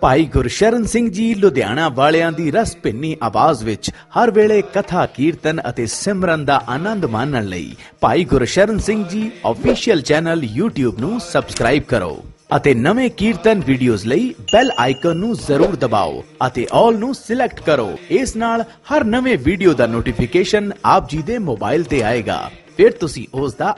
ਭਾਈ ਗੁਰਸ਼ਰਨ ਸਿੰਘ ਜੀ ਲੁਧਿਆਣਾ ਵਾਲਿਆਂ ਦੀ ਰਸ ਭਿੰਨੀ ਆਵਾਜ਼ ਵਿੱਚ ਹਰ ਵੇਲੇ ਕਥਾ, ਕੀਰਤਨ ਅਤੇ ਸਿਮਰਨ ਦਾ ਆਨੰਦ ਮਾਣਨ ਲਈ Bhai Gursharan Singh ji official channel YouTube ਨੂੰ ਸਬਸਕ੍ਰਾਈਬ ਕਰੋ ਅਤੇ ਨਵੇਂ ਕੀਰਤਨ ਵੀਡੀਓਜ਼ ਲਈ ਬੈਲ ਆਈਕਨ ਨੂੰ ਜ਼ਰੂਰ ਦਬਾਓ ਅਤੇ ਆਲ ਨੂੰ ਸਿਲੈਕਟ ਕਰੋ। ਇਸ ਨਾਲ ਹਰ ਨਵੇਂ ਵੀਡੀਓ ਦਾ ਨੋਟੀਫਿਕੇਸ਼ਨ ਆਪ ਜੀ ਦੇ ਮੋਬਾਈਲ ਤੇ ਆਏਗਾ। ਫਿਰ ਤੁਸੀਂ ਉਸ ਦਾ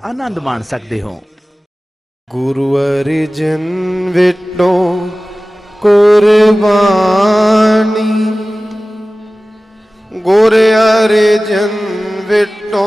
ਆਨੰਦ ਮਾਣ ਸਕਦੇ ਹੋ। ਗੁਰੂ ਅਰਜਨ ਵਿਟੋ ਕੁਰਬਾਨੀ। ਗੁਰ ਅਰਜਨ ਵਿਟੋ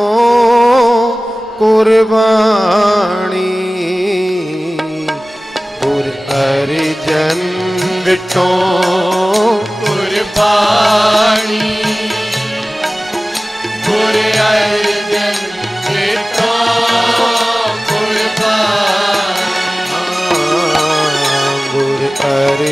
ਕੁਰਬਾਨੀ। ਗੁਰ ਅਰਜਨ ਵਿਟੋ ਕੁਰਬਾਨੀ।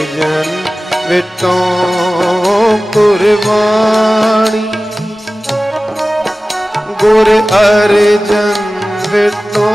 ਜਨ ਵਿਟੋ ਕੁਰਬਾਨੀ ਗੁਰ ਅਰਜਨ ਵਿਟੋ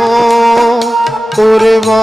ਕੁਰਬਾਨੀ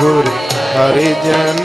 ਗੁਰ ਅਰਜਨ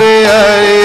রে আয়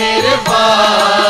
ਮਿਹਰਬਾਨੀ।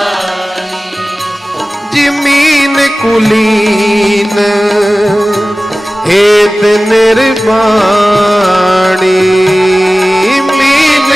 ਕੁਲੀਨ ਏਤ ਨਿਰਬਾਣੀ ਮੀਨ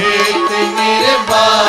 ਏਤ ਨਿਰਬਾਣੀ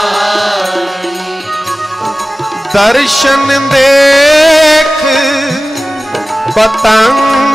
ਦਰਸ਼ਨ ਦੇਖ ਪਤੰਗ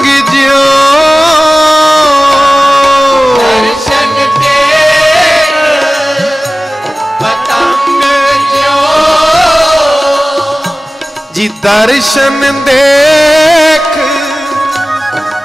ਦਰਸ਼ਨ ਦੇਖ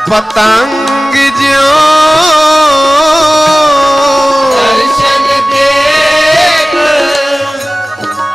ਪਤੰਗ ਜਿਉ। ਦਰਸ਼ਨ ਦੇਖ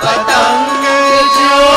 ਪਤੰਗ ਜਿਉ।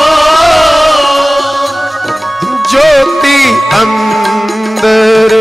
ਜੋਤੀ ਅੰਦਰ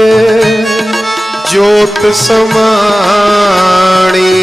ਜੋਤ ਸਮਾਣੀ।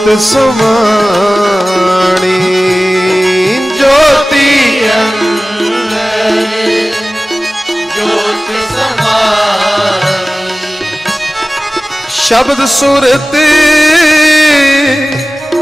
ਜੋਤ ਸਮਾਣੀ ਜੋਤੀ ਜੋਤ ਸਮਾਈ ਸ਼ਬਦ ਸੁਰਤ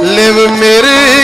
ਲਿਵ ਮੇਰੇ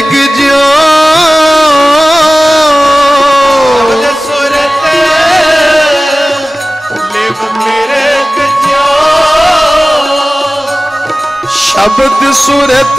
ਸ਼ਬਦ ਸੁਰਤ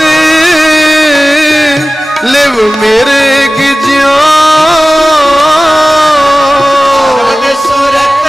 ਲਿਵ ਮਿਰਗ ਜਿਉ ਸ਼ਬਦ ਸੁਰਤ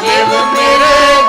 ਲਿਵ ਮੇਰੇ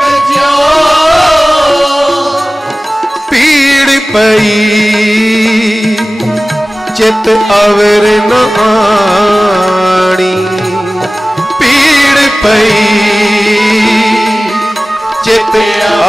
ਪੀੜ ਪਈ ਚਿਤ ਅਵਰ ਨ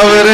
ਅਵਰ ਨ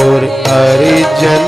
ਗੁਰ ਅਰਜਨ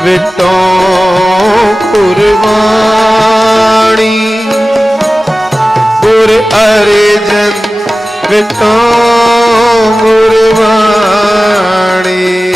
ਵਿਟੋਂ ਕੁਰਬਾਣੀ। ਗੁਰ ਅਰਜਨ ਵਿਟੋਂ ਗੁਰਬਾਣੀ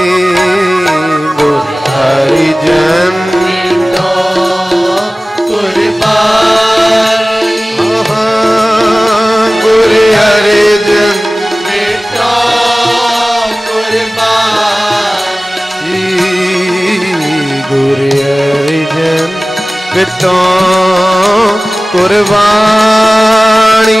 ਕੁਰਬਾਣੀ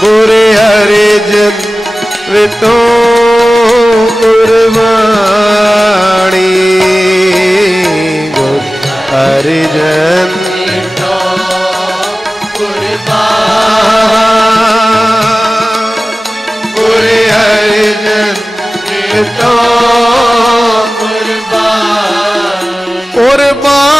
ਗੁਰ ਅਰਜਨ ਵਿਟੋ ਕੁਰਬਾਣੀ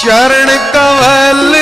ਚਰਨ ਕਵਲ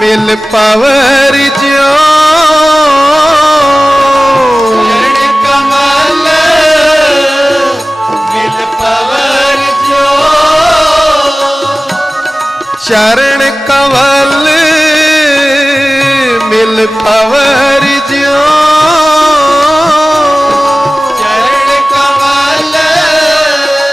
ਮਿਲ ਪਵਰ ਜਿਉ। ਚਰਨ ਕਮਲ ਮਿਲ ਪਵਰ ਜੋ ਚਰਨ ਕਵਲ ਮਿਲ ਪਵਰ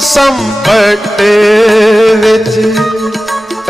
ਸੰਪਟ ਵਿੱਚ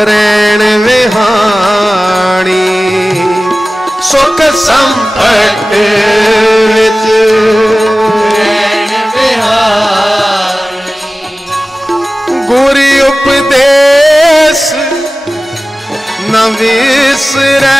ਰਹਿਣ ਵਿਹਾਣੀ। ਸੁਖ ਸੰਪਟ ਵਿੱਚ ਰਹਿਣ ਵਿਹਾਣੀ। ਗੁਰ ਉਪਦੇਸ ਨਵਿਸਰੇ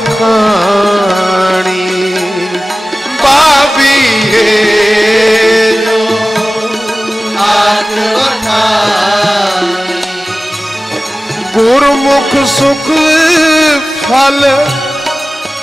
ਲਖਾਣੀ ਬਾਬੀਏ ਜੋ ਗੁਰਮੁਖ ਸੁਖ ਫਲ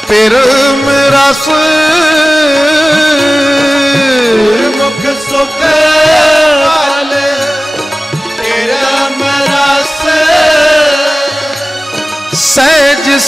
ਪਰਮ ਰਸ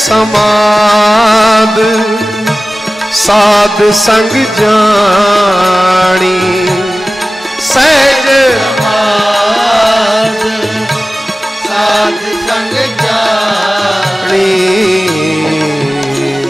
ਸਮਾਦ, ਸਾਧ ਸੰਗ ਜਾਣੀ। ਸਹਿਜ ਮਾਦ ਸਾਧ ਸੰਗ ਜਾਣੀ।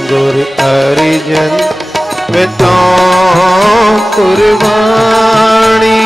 ਗੁਰ ਅਰਜਨ ਵਿਟੋ ਕੁਰਬਾਨੀ।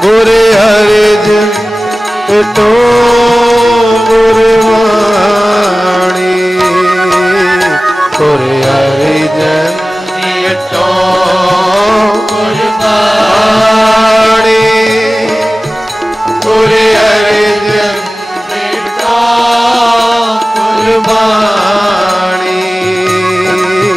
ਗੁਰ ਅਰਜਨ ਵਿਟੋ ਕੁਰਬਾਨੀ। Allah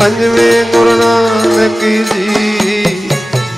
ਪੰਜਵੇਂ ਗੁਰੂ ਨਾਨਕ ਜੀ।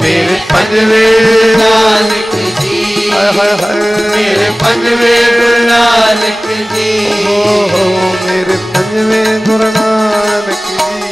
ਮੇਰੇ ਪੰਜਵੇਂ ਨਾਨਕ ਜੀ। ਹਾਏ ਹਾਏ ਹਾਏ। ਮੇਰੇ ਪੰਜਵੇਂ ਗੁਰੂ ਨਾਨਕ ਜੀ। ਓ ਹੋ ਮੇਰੇ ਪੰਜਵੇਂ ਗੁਰੂ ਨਾਨਕ ਜੀ।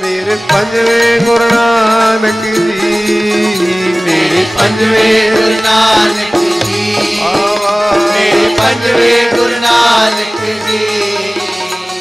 ਮੇਰੇ ਪੰਜਵੇਂ ਗੁਰੂ ਨਾਨਕ ਜੀ। ਮੇਰੇ ਪੰਜਵੇਂ ਗੁਰੂ ਨਾਨਕ ਜੀ। ਮੇਰੇ ਪੰਜਵੇਂ ਗੁਰੂ ਨਾਨਕ ਜੀ।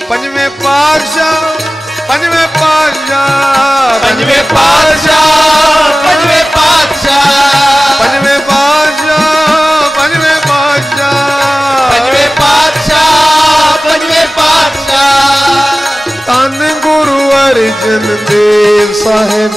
ਪੰਜਵੇਂ ਪਾਤਸ਼ਾਹ ਪੰਜਵੇਂ ਪਾਤਸ਼ਾਹ ਪੰਜਵੇਂ ਪਾਤਸ਼ਾਹ ਪੰਜਵੇਂ ਪਾਤਸ਼ਾਹ। ਪੰਜਵੇਂ ਪਾਤਸ਼ਾਹ ਪੰਜਵੇਂ ਪਾਤਸ਼ਾਹ। ਪੰਜਵੇਂ ਪਾਤਸ਼ਾਹ ਪੰਜਵੇਂ ਪਾਤਸ਼ਾਹ। ਧੰਨ ਗੁਰੂ ਅਰਜਨ ਦੇਵ ਸਾਹਿਬ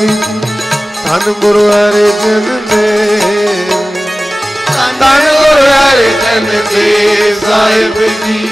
ਧੰਨ ਗੁਰੂ ਅਰਜਨ ਦੇਵ। ਧੰਨ ਗੁਰੂ ਅਰਜਨ ਦੇਵ ਸਾਹਿਬ ਜੀ।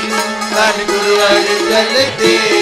ਧੰਨ ਗੁਰੂ ਅਰਜਨ ਦੇਵ।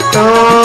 ਤੋਂ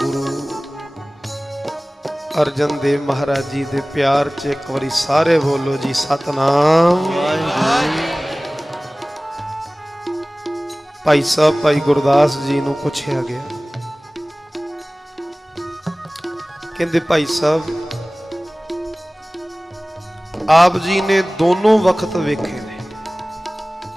ਗੁਰੂ ਅਰਜਨ ਦੇਵ ਮਹਾਰਾਜ ਜੀ ਦੇ ਪਿਆਰ 'ਚ ਇੱਕ ਵਾਰੀ ਸਾਰੇ ਬੋਲੋ ਜੀ, ਸਤਨਾਮ। ਵਾਹਿਗੁਰੂ ਭਾਈ ਸਾਹਿਬ, ਭਾਈ ਗੁਰਦਾਸ ਜੀ ਨੂੰ ਪੁੱਛਿਆ ਗਿਆ। ਕਹਿੰਦੇ, ਭਾਈ ਸਾਹਿਬ, ਆਪ ਜੀ ਨੇ ਦੋਨੋਂ ਵਕਤ ਵੇਖੇ ਨੇ।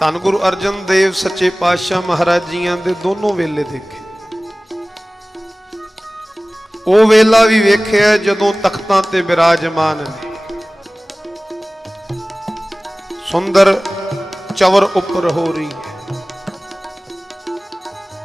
ਧੰਨ ਗੁਰੂ ਅਰਜਨ ਦੇਵ ਸੱਚੇ ਪਾਤਸ਼ਾਹ ਮਹਾਰਾਜ ਜੀਆਂ ਦੇ ਦੋਨੋਂ ਵੇਲੇ ਦੇਖੇ। ਉਹ ਵੇਲਾ ਵੀ ਵੇਖਿਆ ਜਦੋਂ ਤਖਤਾਂ ਤੇ ਬਿਰਾਜਮਾਨ ਨੇ। ਸੁੰਦਰ ਚਵਰ ਉੱਪਰ ਹੋ ਰਹੀ ਹੈ।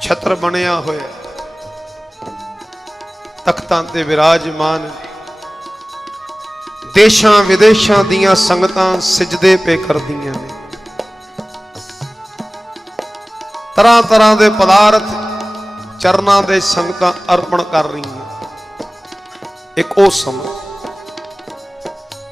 ਛਤਰ ਬਣਿਆ ਹੋਇਆ ਤਖਤਾਂ ਤੇ ਵਿਰਾਜਮਾਨ ਦੇਸ਼ਾਂ ਵਿਦੇਸ਼ਾਂ ਦੀਆਂ ਸੰਗਤਾਂ ਸਜਦੇ ਪੇ ਕਰਦੀਆਂ ਨੇ। ਤਰ੍ਹਾਂ ਤਰ੍ਹਾਂ ਦੇ ਪਦਾਰਥ ਚਰਨਾਂ ਦੇ ਸੰਗਤਾਂ ਅਰਪਣ ਕਰ ਰਹੀਆਂ। ਇੱਕ ਉਹ ਸਮਾਂ।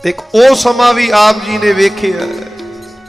ਇੱਕ ਉਹ ਸਮਾਂ ਵੀ ਆਪ ਜੀ ਨੇ ਵੇਖਿਆ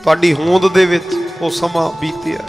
ਤੁਹਾਡੀ ਹੋਂਦ ਦੇ ਵਿੱਚ ਉਹ ਸਮਾਂ ਬੀਤਿਆ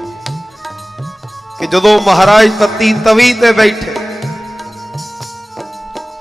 ਕਿ ਜਦੋਂ ਮਹਾਰਾਜ ਤਤੀ ਤਵੀ ਤੇ ਬੈਠੇ,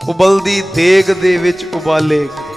ਉਬਲਦੀ ਦੇਗ ਦੇ ਵਿੱਚ ਉਬਾਲੇ ਗਏ।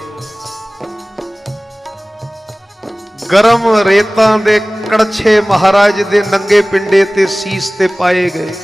ਗਰਮ ਰੇਤਾਂ ਦੇ ਕੜਛੇ ਮਹਾਰਾਜ ਦੇ ਨੰਗੇ ਪਿੰਡੇ ਤੇ ਸੀਸ ਤੇ ਪਾਏ ਗਏ।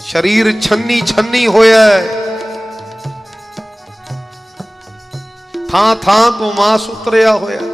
ਸਰੀਰ ਛੰਨੀ ਛੰਨੀ ਹੋਇਆ ਹੈ। ਥਾਂ ਥਾਂ ਤੋਂ ਮਾਸ ਉਤਰਿਆ ਹੋਇਆ।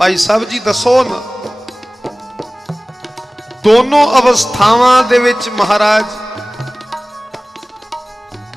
ਭਾਈ ਸਾਹਿਬ ਜੀ ਦੱਸੋ ਨਾ। ਦੋਨੋਂ ਅਵਸਥਾਵਾਂ ਦੇ ਵਿੱਚ ਮਹਾਰਾਜ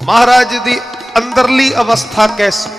ਮਹਾਰਾਜ ਦੀ ਅੰਦਰਲੀ ਅਵਸਥਾ ਕੈਸੀ?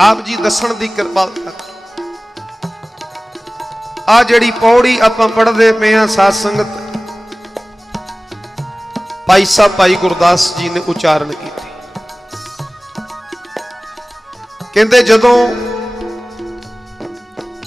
ਆਪ ਜੀ ਦੱਸਣ ਦੀ ਕਿਰਪਾ ਕਰੋ। ਆ ਜਿਹੜੀ ਪੌੜੀ ਆਪਾਂ ਪੜ੍ਹਦੇ ਪਏ ਆ ਸਾਧ ਸੰਗਤ, ਭਾਈ ਸਾਹਿਬ, ਭਾਈ ਗੁਰਦਾਸ ਜੀ ਨੇ ਉਚਾਰਨ ਕੀਤੀ। ਕਹਿੰਦੇ ਜਦੋਂ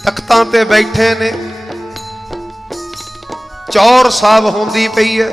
ਤਖਤਾਂ ਤੇ ਬੈਠੇ ਨੇ। ਚੌਰ ਸਾਹਿਬ ਹੁੰਦੀ ਪਈ ਹੈ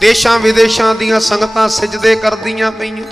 ਦੇਸ਼ਾਂ ਵਿਦੇਸ਼ਾਂ ਦੀਆਂ ਸੰਗਤਾਂ ਸਜਦੇ ਕਰਦੀਆਂ ਪਈਆਂ।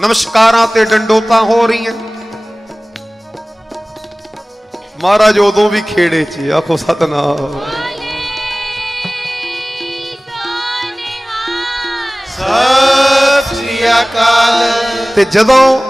ਨਮਸਕਾਰਾਂ ਤੇ ਡੰਡੋਤਾਂ ਹੋ ਰਹੀਆਂ। ਮਹਾਰਾਜ ਉਦੋਂ ਵੀ ਖੇੜੇ 'ਚ ਆਖੋ ਸਤਨਾਮ। ਸਤਿ ਸ੍ਰੀ ਅਕਾਲ। ਤੇ ਜਦੋਂ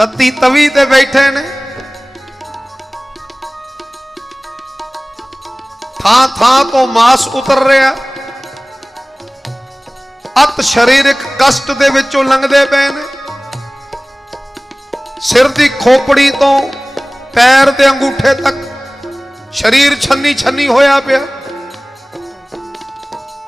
ਤਤੀ ਤਵੀ ਤੇ ਬੈਠੇ ਨੇ। ਥਾਂ ਥਾਂ ਤੋਂ ਮਾਸ ਉਤਰ ਰਿਹਾ। ਅਤ ਸਰੀਰਕ ਕਸ਼ਟ ਦੇ ਵਿੱਚੋਂ ਲੰਘਦੇ ਪਏ ਨੇ। ਸਿਰ ਦੀ ਖੋਪੜੀ ਤੋਂ ਪੈਰ ਤੇ ਅੰਗੂਠੇ ਤੱਕ ਸਰੀਰ ਛੰਨੀ ਛੰਨੀ ਹੋਇਆ ਪਿਆ।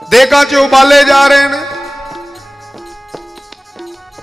ਦੇਗਾ 'ਚ ਉਬਾਲੇ ਜਾ ਰਹੇ ਨੇ।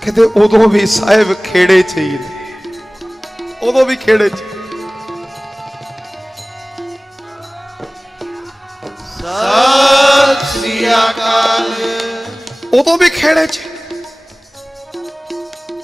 ਕਿਤੇ ਉਦੋਂ ਵੀ ਸਾਹਿਬ ਖੇੜੇ 'ਚ ਹੀ ਨੇ। ਉਦੋਂ ਵੀ ਖੇੜੇ 'ਚ। ਸਤਿ ਸ੍ਰੀ ਅਕਾਲ ਉਦੋਂ ਵੀ ਖੇੜੇ 'ਚ।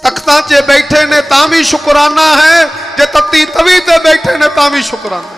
ਤਖਤਾਂ 'ਚ ਬੈਠੇ ਨੇ ਤਾਂ ਵੀ ਸ਼ੁਕਰਾਨਾ ਹੈ। ਜੇ ਤਤੀ ਤਵੀ ਤੇ ਬੈਠੇ ਨੇ ਤਾਂ ਵੀ ਸ਼ੁਕਰਾਨਾ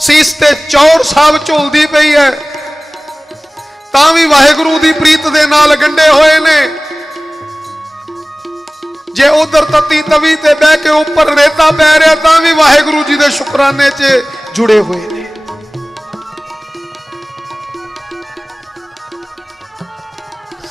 ਸੀਸ ਤੇ ਚੌਰ ਸਾਹਿਬ ਝੁਲਦੀ ਪਈ ਹੈ। ਤਾਂ ਵੀ ਵਾਹਿਗੁਰੂ ਦੀ ਪ੍ਰੀਤ ਦੇ ਨਾਲ ਗੰਡੇ ਹੋਏ ਨੇ। ਜੇ ਉਧਰ ਤਤੀ ਤਵੀ ਤੇ ਬਹਿ ਕੇ ਉੱਪਰ ਰੇਤਾ ਪੈ ਰਿਹਾ, ਤਾਂ ਵੀ ਵਾਹਿਗੁਰੂ ਜੀ ਦੇ ਸ਼ੁਕਰਾਨੇ 'ਚ ਜੁੜੇ ਹੋਏ ਨੇ।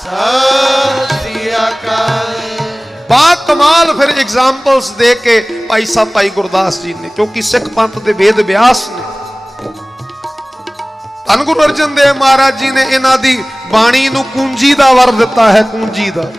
ਸਤਿ ਅਕਾਲ ਬਾਤ ਕਮਾਲ ਫਿਰ ਐਗਜ਼ਾਮਪਲਸ ਦੇ ਕੇ ਭਾਈ ਸਾਹਿਬ, ਭਾਈ ਗੁਰਦਾਸ ਜੀ ਨੇ, ਕਿਉਂਕਿ ਸਿੱਖ ਪੰਥ ਦੇ ਵੇਦ ਵਿਆਸ ਨੇ। ਧੰਨ ਗੁਰੂ ਅਰਜਨ ਦੇਵ ਮਹਾਰਾਜ ਜੀ ਨੇ ਇਹਨਾਂ ਦੀ ਬਾਣੀ ਨੂੰ ਕੁੰਜੀ ਦਾ ਵਰ ਦਿੱਤਾ ਹੈ, ਕੁੰਜੀ ਦਾ।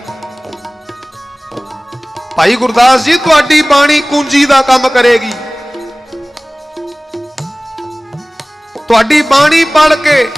ਭਾਈ ਗੁਰਦਾਸ ਜੀ, ਤੁਹਾਡੀ ਬਾਣੀ ਕੁੰਜੀ ਦਾ ਕੰਮ ਕਰੇਗੀ। ਤੁਹਾਡੀ ਬਾਣੀ ਪੜ੍ਹ ਕੇ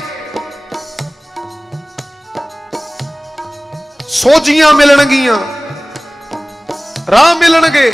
ਸੋਝੀਆਂ ਮਿਲਣਗੀਆਂ, ਰਾਹ ਮਿਲਣਗੇ।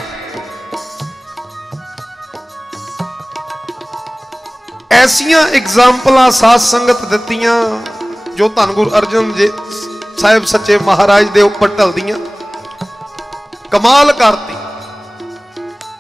ਐਸੀਆਂ ਐਗਜ਼ਾਮਪਲਾਂ ਸਾਧ ਸੰਗਤ ਦਿੱਤੀਆਂ ਜੋ ਧੰਨ ਗੁਰੂ ਅਰਜਨ ਜੀ ਸਾਹਿਬ ਸੱਚੇ ਮਹਾਰਾਜ ਦੇ ਉੱਪਰ ਢਲਦੀਆਂ। ਕਮਾਲ ਕਰਤੀ।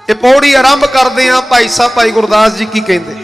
ਇਹ ਪੌੜੀ ਆਰੰਭ ਕਰਦੇ ਆ ਭਾਈ ਸਾਹਿਬ, ਭਾਈ ਗੁਰਦਾਸ ਜੀ ਕੀ ਕਹਿੰਦੇ?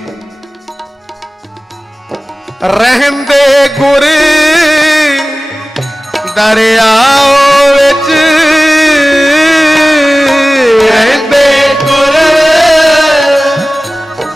ਰਹਿਣ ਦੇ ਗੁਰ ਦਰਿਆ ਵਿੱਚ। ਰਹਿੰਦੇ ਗੁਰ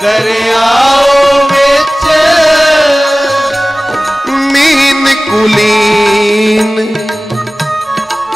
ਦਰਿਆਓ ਵਿੱਚ। ਮੀਨ ਕੁਲੀਨ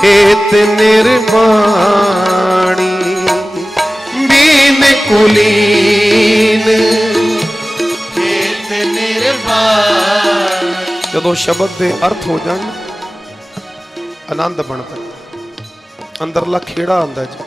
ਹੇਤ ਨਿਰਮਾਣੀ ਜਦੋਂ ਸ਼ਬਦ ਦੇ ਅਰਥ ਹੋ ਜਾਣ, ਆਨੰਦ ਬਣਦਾ ਅੰਦਰਲਾ ਖੇੜਾ ਆਉਂਦਾ ਜੀ।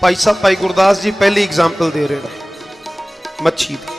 ਭਾਈ ਸਾਹਿਬ, ਭਾਈ ਗੁਰਦਾਸ ਜੀ ਪਹਿਲੀ ਐਗਜ਼ਾਮਪਲ ਦੇ ਰਹੇ ਨੇ, ਮੱਛੀ ਦੀ।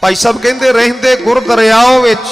ਭਾਈ ਸਾਹਿਬ ਕਹਿੰਦੇ, ਰਹਿੰਦੇ ਗੁਰ ਦਰਿਆਓ ਵਿੱਚ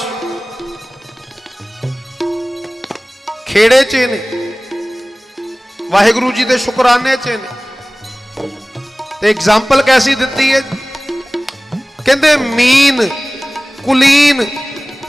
ਖੇੜੇ 'ਚ ਨੇ। ਵਾਹਿਗੁਰੂ ਜੀ ਦੇ ਸ਼ੁਕਰਾਨੇ 'ਚ ਨੇ। ਤੇ ਐਗਜ਼ਾਮਪਲ ਕੈਸੀ ਦਿੱਤੀ ਹੈ? ਕਹਿੰਦੇ ਮੀਨ, ਕੁਲੀਨ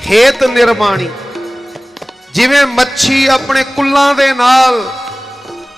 ਹੇਤ ਨਿਰਮਾਣੀ। ਜਿਵੇਂ ਮੱਛੀ ਆਪਣੇ ਕੁੱਲਾਂ ਦੇ ਨਾਲ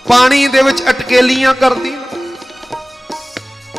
ਪਾਣੀ ਦੇ ਵਿੱਚ ਅਟਕੇਲੀਆਂ ਕਰਦੀ।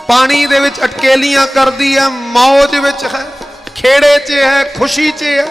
ਪਾਣੀ ਦੇ ਵਿੱਚ ਅਟਕੇਲੀਆਂ ਕਰਦੀ ਹੈ, ਮੌਜ ਵਿੱਚ ਹੈ, ਖੇੜੇ 'ਚ ਹੈ, ਖੁਸ਼ੀ 'ਚ ਹੈ।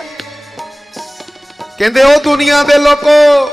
ਕਹਿੰਦੇ ਉਹ ਦੁਨੀਆ ਦੇ ਲੋਕੋ,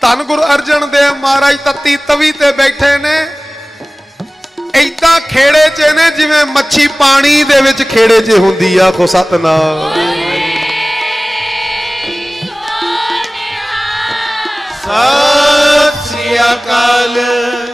ਧੰਨ ਗੁਰੂ ਅਰਜਨ ਦੇਵ ਮਹਾਰਾਜ ਤਤੀ ਤਵੀ ਤੇ ਬੈਠੇ ਨੇ। ਐਦਾਂ ਖੇੜੇ 'ਚ ਨੇ ਜਿਵੇਂ ਮੱਛੀ ਪਾਣੀ ਦੇ ਵਿੱਚ ਖੇੜੇ 'ਚ ਹੁੰਦੀ ਆ ਆਖੋ ਸਤਨਾਮ। ਸਤਿ ਸ੍ਰੀ ਅਕਾਲ।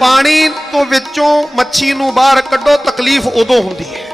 ਪਾਣੀ ਤੋਂ ਵਿੱਚੋਂ ਮੱਛੀ ਨੂੰ ਬਾਹਰ ਕੱਢੋ ਤਕਲੀਫ ਉਦੋਂ ਹੁੰਦੀ ਹੈ।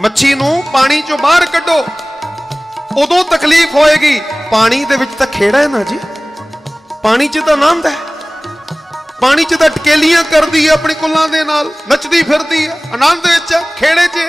ਮੱਛੀ ਨੂੰ ਪਾਣੀ ਚੋਂ ਬਾਹਰ ਕੱਢੋ ਉਦੋਂ ਤਕਲੀਫ ਹੋਏਗੀ। ਪਾਣੀ ਦੇ ਵਿੱਚ ਤਾਂ ਖੇੜਾ ਹੈ ਨਾ ਜੀ। ਪਾਣੀ 'ਚ ਤਾਂ ਆਨੰਦ ਹੈ। ਪਾਣੀ 'ਚ ਤਾਂ ਟਕੇਲੀਆਂ ਕਰਦੀ ਹੈ ਆਪਣੀ ਕੁੱਲਾਂ ਦੇ ਨਾਲ, ਨੱਚਦੀ ਫਿਰਦੀ ਹੈ ਆਨੰਦ ਵਿੱਚ ਖੇੜੇ 'ਚ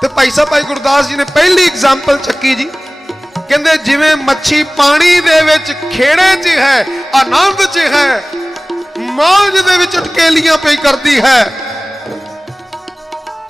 ਤੇ ਭਾਈ ਸਾਹਿਬ, ਭਾਈ ਗੁਰਦਾਸ ਜੀ ਨੇ ਪਹਿਲੀ ਐਗਜ਼ਾਮਪਲ ਚੱਕੀ ਜੀ। ਕਹਿੰਦੇ ਜਿਵੇਂ ਮੱਛੀ ਪਾਣੀ ਦੇ ਵਿੱਚ ਖੇੜੇ 'ਚ ਹੈ, ਆਨੰਦ 'ਚ ਹੈ, ਮੌਜ ਦੇ ਵਿੱਚ ਟਕੇਲੀਆਂ ਪਈ ਕਰਦੀ ਹੈ।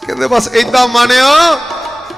ਕਹਿੰਦੇ ਬਸ ਇਦਾਂ ਮੰਨਿਓ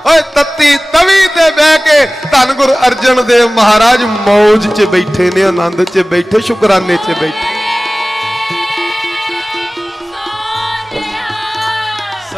ਓਏ ਤੱਤੀ ਤਵੀ ਤੇ ਬਹਿ ਕੇ ਧੰਨ ਗੁਰੂ ਅਰਜਨ ਦੇਵ ਮਹਾਰਾਜ ਮੌਜ 'ਚ ਬੈਠੇ ਨੇ, ਆਨੰਦ 'ਚ ਬੈਠੇ, ਸ਼ੁਕਰਾਨੇ 'ਚ ਬੈਠੇ।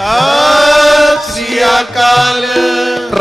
ਸਤਿ ਸ੍ਰੀ ਅਕਾਲ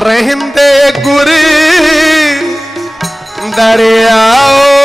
ਰਹਿੰਦੇ ਗੁਰ ਦਰਿਆਓ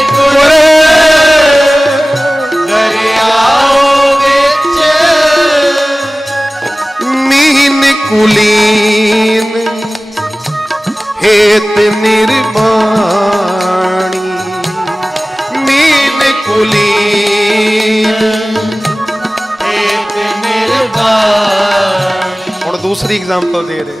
ਐਗਜ਼ਾਮਪਲ ਦੇ ਰਹੇ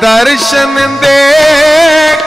ਦਰਸ਼ਨ ਦੇਖ,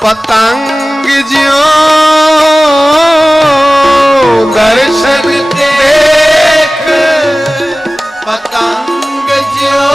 ਪਤੰਗ ਜਿਉ ਦਰਸ਼ਨ ਦੇਖ, ਪਤੰਗ ਜਿਉ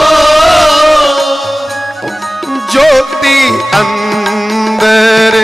ਜੋਤੀ ਅੰਦਰ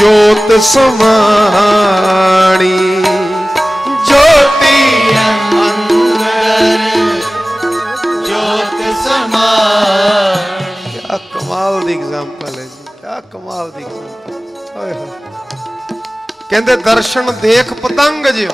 ਜੋਤ ਸਮਾਣੀ। ਕਹਿੰਦੇ ਦਰਸ਼ਨ ਦੇਖ ਪਤੰਗ ਜਿਉ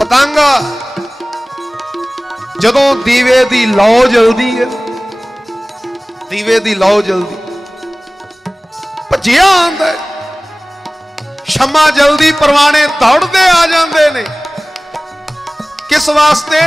ਪਤੰਗਾ ਜਦੋਂ ਦੀਵੇ ਦੀ ਲੌ ਜਲਦੀ ਹੈ ਦੀਵੇ ਦੀ ਲੌ ਜਲਦੀ। ਭੱਜਿਆ ਆਂਦਾ ਸ਼ਮਾ ਜਲਦੀ ਪਰਵਾਣੇ ਦੌੜਦੇ ਆ ਜਾਂਦੇ ਨੇ। ਕਿਸ ਵਾਸਤੇ?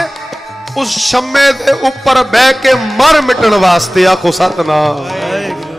ਉਸ ਸ਼ਮੇ ਦੇ ਉੱਪਰ ਬਹਿ ਕੇ ਮਰ ਮਿਟਣ ਵਾਸਤੇ। ਆਖੋ ਸਤਨਾਮ।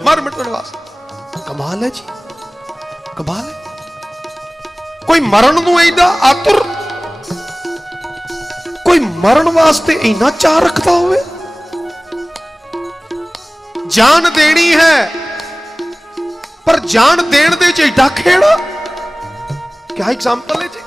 ਮਰ ਮਿਟਣ ਵਾਸਤੇ। ਕਮਾਲ ਹੈ ਜੀ। ਕੋਈ ਮਰਨ ਨੂੰ ਐਡਾ ਆਤੁਰ? ਕੋਈ ਮਰਨ ਵਾਸਤੇ ਇੰਨਾ ਚਾਹ ਰੱਖਦਾ ਹੋਵੇ? ਜਾਨ ਦੇਣੀ ਹੈ, ਪਰ ਜਾਨ ਦੇਣ ਦੇ ਚ ਐਡਾ ਖੇੜਾ? ਕਿਆ ਐਗਜ਼ਾਮਪਲ ਹੈ ਜੀ?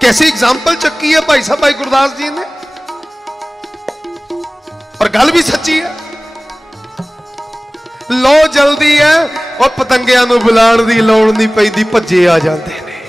ਕੈਸੀ ਐਗਜ਼ਾਮਪਲ ਚੱਕੀ ਹੈ ਭਾਈ ਸਾਹਿਬ, ਭਾਈ ਗੁਰਦਾਸ ਜੀ ਨੇ? ਪਰ ਗੱਲ ਵੀ ਸੱਚੀ ਹੈ। ਲੋ ਜਲਦੀ ਹੈ ਉਹ ਪਤੰਗਿਆਂ ਨੂੰ ਬੁਲਾਉਣ ਦੀ ਲੋੜ ਨਹੀਂ ਪੈਂਦੀ, ਭੱਜੇ ਆ ਜਾਂਦੇ ਨੇ।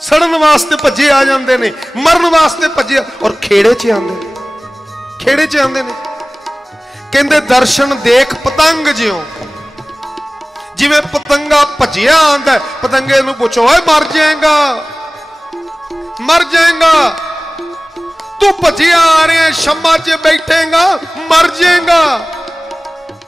ਸੜਨ ਵਾਸਤੇ ਭੱਜੇ ਆ ਜਾਂਦੇ ਨੇ, ਮਰਨ ਵਾਸਤੇ ਭੱਜੇ ਔਰ ਖੇੜੇ 'ਚ ਆਉਂਦੇ ਨੇ। ਖੇੜੇ 'ਚ ਆਉਂਦੇ ਨੇ। ਕਹਿੰਦੇ, ਦਰਸ਼ਨ ਦੇਖ ਪਤੰਗ ਜਿਉ। ਜਿਵੇਂ ਪਤੰਗਾ ਭੱਜਿਆ ਆਂਦਾ ਪਤੰਗੇ ਨੂੰ ਪੁੱਛੋ, ਓਏ, ਮਰ ਜਾਏਗਾ। ਮਰ ਜਾਏਗਾ। ਤੂੰ ਭੱਜਿਆ ਆ ਰਿਹਾ ਸ਼ੰਮਾ 'ਚ ਬੈਠੇਗਾ, ਮਰ ਜਾਏਗਾ।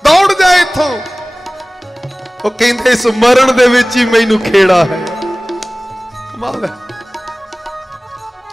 ਦੌੜ ਜਾ ਇੱਥੋਂ। ਉਹ ਕਹਿੰਦੇ, ਇਸ ਮਰਨ ਦੇ ਵਿੱਚ ਹੀ ਮੈਨੂੰ ਖੇੜਾ ਹੈ। ਕਮਾਲ ਹੈ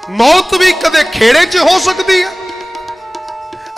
ਮੌਤ ਵੀ ਕਦੇ ਖੇੜੇ 'ਚ ਹੋ ਸਕਦੀ ਹੈ।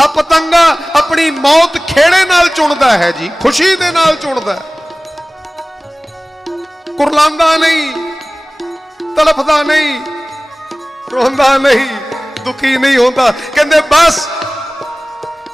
ਆ ਪਤੰਗਾ ਆਪਣੀ ਮੌਤ ਖੇੜੇ ਨਾਲ ਚੁਣਦਾ ਹੈ ਜੀ, ਖੁਸ਼ੀ ਦੇ ਨਾਲ ਚੁਣਦਾ ਹੈ। ਕੁਰਲਾਂਦਾ ਨਹੀਂ, ਤਲਫਦਾ ਨਹੀਂ, ਰੋਂਦਾ ਨਹੀਂ, ਦੁਖੀ ਨਹੀਂ ਹੁੰਦਾ। ਕਹਿੰਦੇ, ਬਸ,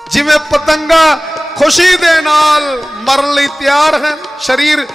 ਜਿਵੇਂ ਪਤੰਗਾ ਖੁਸ਼ੀ ਦੇ ਨਾਲ ਮਰਨ ਲਈ ਤਿਆਰ ਹੈ, ਸਰੀਰ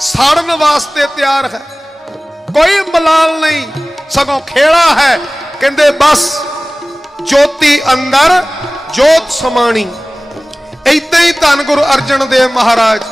ਸਾੜਨ ਵਾਸਤੇ ਤਿਆਰ ਹੈ। ਕੋਈ ਮਲਾਲ ਨਹੀਂ, ਸਗੋਂ ਖੇੜਾ ਹੈ। ਕਹਿੰਦੇ, ਬਸ, ਜੋਤੀ ਅੰਦਰ, ਜੋਤ ਸਮਾਣੀ। ਇਦਾਂ ਹੀ ਧੰਨ ਗੁਰੂ ਅਰਜਨ ਦੇਵ ਮਹਾਰਾਜ,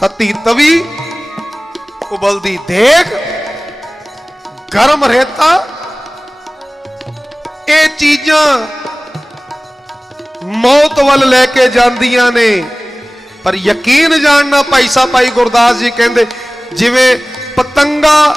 ਤਤੀ ਤਵੀ ਉਬਲਦੀ ਦੇਖ, ਗਰਮ ਰੇਤਾ ਇਹ ਚੀਜ਼ਾਂ ਮੌਤ ਵੱਲ ਲੈ ਕੇ ਜਾਂਦੀਆਂ ਨੇ। ਪਰ ਯਕੀਨ ਜਾਣਨਾ ਭਾਈ ਸਾਹਿਬ ਭਾਈ ਗੁਰਦਾਸ ਜੀ ਕਹਿੰਦੇ ਜਿਵੇਂ ਪਤੰਗਾ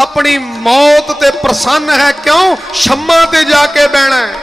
ਆਪਣੀ ਮੌਤ ਤੇ ਪ੍ਰਸੰਨ ਹੈ ਕਿਉਂ ਸ਼ੰਮਾ ਤੇ ਜਾ ਕੇ ਬਹਿਣਾ ਹੈ?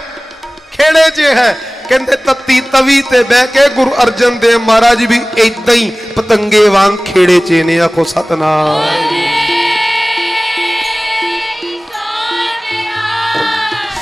ਖੇੜੇ 'ਚ ਹੈ। ਕਹਿੰਦੇ ਤਤੀ ਤਵੀ ਤੇ ਬਹਿ ਕੇ ਗੁਰੂ ਅਰਜਨ ਦੇਵ ਮਹਾਰਾਜ ਵੀ ਇਦਾਂ ਹੀ ਪਤੰਗੇ ਵਾਂਗ ਖੇੜੇ 'ਚ ਨੇ ਆਖੋ ਸਤਨਾਮ।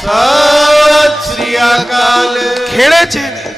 ਸਤਿ ਸ੍ਰੀ ਅਕਾਲ। ਖੇੜੇ 'ਚ ਨੇ।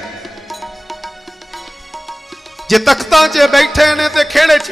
ਜੇ ਤਖਤਾਂ 'ਚ ਬੈਠੇ ਨੇ ਤੇ ਖੇੜੇ 'ਚ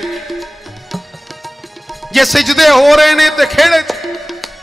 ਜੇ ਸਜਦੇ ਹੋ ਰਹੇ ਨੇ ਤੇ ਖੇੜੇ 'ਚ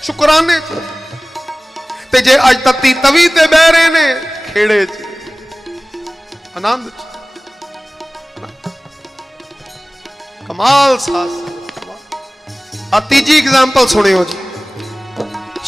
ਸ਼ੁਕਰਾਨੇ 'ਚ ਤੇ ਜੇ ਅੱਜ ਤੱਤੀ ਤਵੀ ਤੇ ਬਹਿ ਰਹੇ ਨੇ, ਖੇੜੇ 'ਚ ਆਨੰਦ 'ਚ ਕਮਾਲ ਸਾਸ ਆ ਤੀਜੀ ਐਗਜ਼ਾਮਪਲ ਸੁਣਿਓ ਜੀ।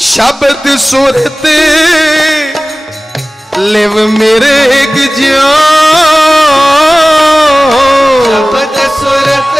ਸ਼ਬਦ ਸੁਰਤ ਲਿਵ ਮੇਰੇ ਗਿਆਨ ਸ਼ਬਦ ਸੁਰਤ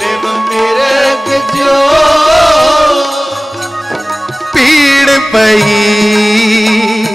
ਲਿਵ ਮੇਰੇ ਗਜੋ ਪੀੜ ਪਈ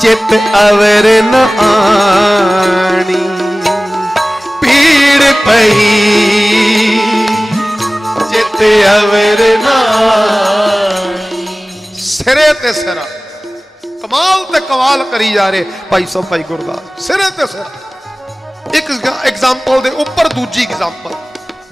ਚਿਤ ਅਵਰ ਨ ਆਣੀ। ਪੀੜ ਪਈ ਚਿਤ ਅਵਰ ਨ ਸਿਰੇ ਤੇ ਸਿਰਾ। ਕਮਾਲ ਤੇ ਕਮਾਲ ਕਰੀ ਜਾ ਰਹੇ। ਭਾਈ ਸਾਹਿਬ, ਭਾਈ ਗੁਰਦਾਸ, ਸਿਰੇ ਤੇ ਸਿਰਾ। ਇੱਕ ਐਗਜ਼ਾਮਪਲ ਦੇ ਉੱਪਰ ਦੂਜੀ ਐਗਜ਼ਾਮਪਲ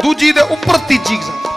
ਦੂਜੀ ਦੇ ਉੱਪਰ ਤੀਜੀ ਐਗਜ਼ਾਮਪਲ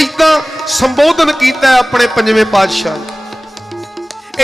ਇਦਾਂ ਸੰਬੋਧਨ ਕੀਤਾ ਆਪਣੇ ਪੰਜਵੇਂ ਪਾਤਸ਼ਾਹ ਨੇ।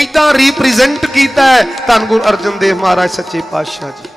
ਇਦਾਂ ਰਿਪਰੈਜ਼ੈਂਟ ਕੀਤਾ ਹੈ ਧੰਨ ਗੁਰੂ ਅਰਜਨ ਦੇਵ ਮਹਾਰਾਜ ਸੱਚੇ ਪਾਤਸ਼ਾਹ ਜੀ।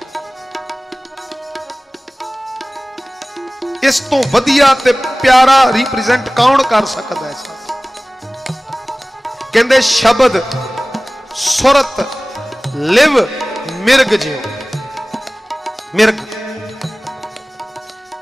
ਇਸ ਤੋਂ ਵਧੀਆ ਤੇ ਪਿਆਰਾ ਰਿਪਰੈਜ਼ੈਂਟ ਕੌਣ ਕਰ ਸਕਦਾ ਹੈ? ਕਹਿੰਦੇ ਸ਼ਬਦ, ਸੁਰਤ, ਲਿਵ, ਮਿਰਗ ਜਿਉ। ਮਿਰਗ।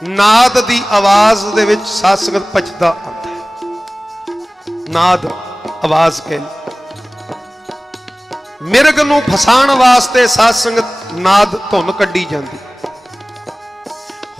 ਨਾਦ ਦੀ ਆਵਾਜ਼ ਦੇ ਵਿੱਚ ਸਾਧ ਸੰਗਤ ਆਉਂਦਾ ਹੈ। ਨਾਦ, ਆਵਾਜ਼ ਕੇ ਮਿਰਗ ਨੂੰ ਫਸਾਣ ਵਾਸਤੇ ਸਾਧ ਸੰਗਤ ਨਾਦ ਧੁਨ ਕੱਢੀ ਜਾਂਦੀ।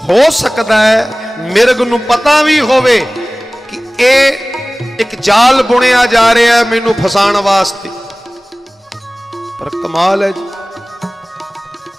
ਹੋ ਸਕਦਾ ਹੈ ਮਿਰਗ ਨੂੰ ਪਤਾ ਵੀ ਹੋਵੇ ਕਿ ਇਹ ਇੱਕ ਜਾਲ ਬੁਣਿਆ ਜਾ ਰਿਹਾ ਮੈਨੂੰ ਫਸਾਣ ਵਾਸਤੇ। ਪਰ ਕਮਾਲ ਹੈ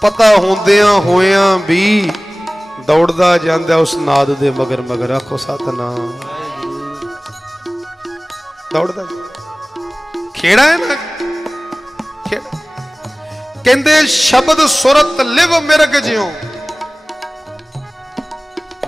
ਪਤਾ ਹੁੰਦਿਆਂ ਹੋਇਆਂ ਵੀ ਦੌੜਦਾ ਜਾਂਦਾ ਉਸ ਨਾਦ ਦੇ ਮਗਰ ਮਗਰ। ਆਖੋ ਸਤਨਾਮ। ਦੌੜਦਾ ਖੇੜਾ ਹੈ ਨਾ? ਖੇੜਾ। ਕਹਿੰਦੇ, ਸ਼ਬਦ ਸੁਰਤ ਲਿਵ ਮਿਰਗ ਜਿਉ।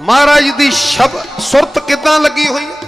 ਮਹਾਰਾਜ ਦੀ ਸ਼ਬਦ ਸੁਰਤ ਕਿਦਾਂ ਲੱਗੀ ਹੋਈ ਹੈ?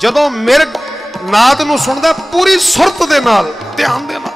ਜਦੋਂ ਮਿਰਗ ਨਾਦ ਨੂੰ ਸੁਣਦਾ ਪੂਰੀ ਸੁਰਤ ਦੇ ਨਾਲ, ਧਿਆਨ ਦੇ ਨਾਲ।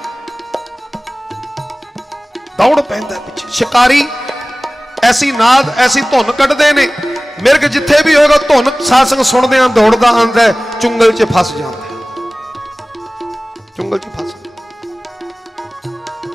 ਦੌੜ ਪੈਂਦਾ ਪਿੱਛੇ। ਸ਼ਿਕਾਰੀ, ਐਸੀ ਨਾਦ, ਐਸੀ ਧੁਨ ਕੱਢਦੇ ਨੇ। ਮਿਰਗ ਜਿੱਥੇ ਵੀ ਹੋਏਗਾ, ਧੁਨ ਸਾਸੰਗ ਸੁਣਦਿਆਂ ਦੌੜਦਾ ਆਂਦਾ ਚੁੰਗਲ 'ਚ ਫਸ ਜਾਂਦਾ ਚੁੰਗਲ 'ਚ ਫਸ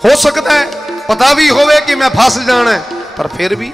ਹੋ। ਸਕਦਾ ਹੈ, ਪਤਾ ਵੀ ਹੋਵੇ ਕਿ ਮੈਂ ਫਸ ਜਾਣਾ ਪਰ ਫਿਰ ਵੀ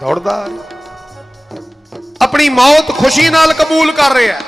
ਦੌੜਦਾ ਆਪਣੀ ਮੌਤ ਖੁਸ਼ੀ ਨਾਲ ਕਬੂਲ ਕਰ ਰਿਹਾ ਹੈ।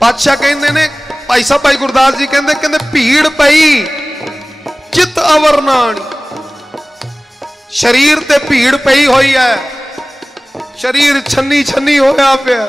ਪਾਤਸ਼ਾਹ ਕਹਿੰਦੇ ਨੇ, ਭਾਈ ਸਾਹਿਬ, ਭਾਈ ਗੁਰਦਾਸ ਜੀ ਕਹਿੰਦੇ ਕਹਿੰਦੇ ਭੀੜ ਪਈ, ਚਿਤ ਅਵਰਨਾਣੀ ਸਰੀਰ ਤੇ ਭੀੜ ਪਈ ਹੋਈ ਹੈ। ਸਰੀਰ ਛੰਨੀ ਛੰਨੀ ਹੋਇਆ ਪਿਆ।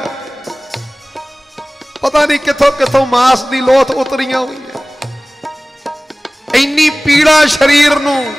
ਪਤਾ ਨਹੀਂ ਕਿੱਥੋਂ ਕਿੱਥੋਂ ਮਾਸ ਦੀ ਲੋਥ ਉਤਰੀਆਂ ਹੋਈਆਂ। ਇੰਨੀ ਪੀੜਾ ਸਰੀਰ ਨੂੰ।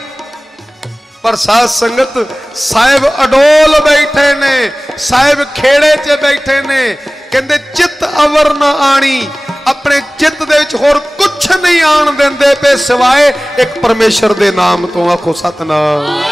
ਪਰ ਸਾਧ ਸੰਗਤ, ਸਾਹਿਬ ਅਡੋਲ ਬੈਠੇ ਨੇ, ਸਾਹਿਬ ਖੇੜੇ 'ਚ ਬੈਠੇ ਨੇ ਕਹਿੰਦੇ ਚਿੱਤ ਅਵਰ ਨਾ ਆਣੀ। ਆਪਣੇ ਚਿੱਤ ਦੇ ਵਿੱਚ ਹੋਰ ਕੁਝ ਨਹੀਂ ਆਣ ਦਿੰਦੇ ਪਏ ਸਿਵਾਏ ਇੱਕ ਪਰਮੇਸ਼ਰ ਦੇ ਨਾਮ ਤੋਂ ਆਖੋ ਸਤਨਾਮ।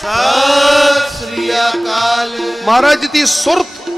ਸਤਿ ਸ੍ਰੀ ਅਕਾਲ। ਮਹਾਰਾਜ ਦੀ ਸੁਰਤ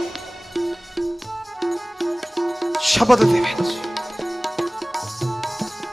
ਸ਼ਬਦ ਦੇ ਵਿੱਚ।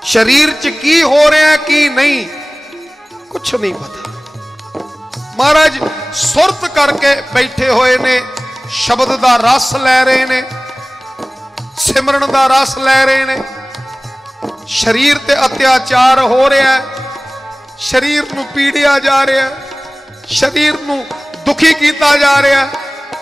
ਸਰੀਰ 'ਚ ਕੀ ਹੋ ਰਿਹਾ ਕੀ ਨਹੀਂ ਕੁਝ ਨਹੀਂ ਪਤਾ। ਮਹਾਰਾਜ ਸੁਰਤ ਕਰਕੇ ਬੈਠੇ ਹੋਏ ਨੇ ਸ਼ਬਦ ਦਾ ਰਸ ਲੈ ਰਹੇ ਨੇ ਸਿਮਰਨ ਦਾ ਰਸ ਲੈ ਰਹੇ ਨੇ। ਸਰੀਰ ਤੇ ਅਤਿਆਚਾਰ ਹੋ ਰਿਹਾ ਹੈ ਸਰੀਰ ਨੂੰ ਪੀੜਿਆ ਜਾ ਰਿਹਾ ਹੈ ਸਰੀਰ ਨੂੰ ਦੁਖੀ ਕੀਤਾ ਜਾ ਰਿਹਾ ਹੈ।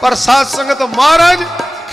ਪਰ ਸਾਧ ਸੰਗਤ ਮਹਾਰਾਜ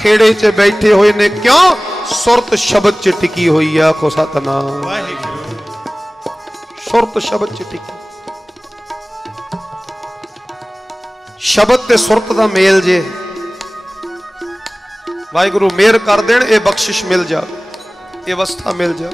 ਖੇੜੇ 'ਚ ਬੈਠੇ ਹੋਏ ਨੇ ਕਿਉਂ? ਸੁਰਤ ਸ਼ਬਦ 'ਚ ਟਿਕੀ ਹੋਈ ਆ ਆਖੋ ਸਤਨਾਮ। ਵਾਹਿਗੁਰੂ। ਸੁਰਤ ਸ਼ਬਦ 'ਚ ਟਿਕੀ। ਸ਼ਬਦ ਤੇ ਸੁਰਤ ਦਾ ਮੇਲ ਜੇ। ਵਾਹਿਗੁਰੂ ਮਿਹਰ ਕਰ ਦੇਣ, ਇਹ ਬਖਸ਼ਿਸ਼ ਮਿਲ ਜਾ। ਇਹ ਅਵਸਥਾ ਮਿਲ ਜਾ।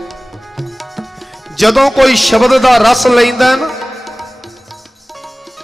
ਜਦੋਂ ਕੋਈ ਸ਼ਬਦ ਦਾ ਰਸ ਲੈਂਦਾ ਹੈ ਨਾ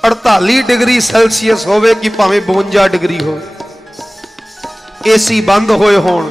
48 ਡਿਗਰੀ ਸੈਲਸੀਅਸ ਹੋਵੇ ਕਿ ਭਾਵੇਂ 52 ਡਿਗਰੀ ਹੋਵੇ। ਏਸੀ ਬੰਦ ਹੋਏ ਹੋਣ,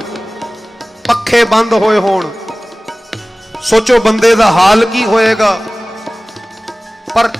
ਪੱਖੇ ਬੰਦ ਹੋਏ ਹੋਣ, ਸੋਚੋ ਬੰਦੇ ਦਾ ਹਾਲ ਕੀ ਹੋਏਗਾ। ਪਰ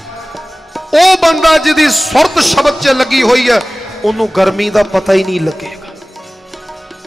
ਉਹ ਬੰਦਾ ਜਿਹਦੀ ਸੁਰਤ ਸ਼ਬਦ 'ਚ ਲੱਗੀ ਹੋਈ ਹੈ, ਉਹਨੂੰ ਗਰਮੀ ਦਾ ਪਤਾ ਹੀ ਨਹੀਂ ਲੱਗੇਗਾ।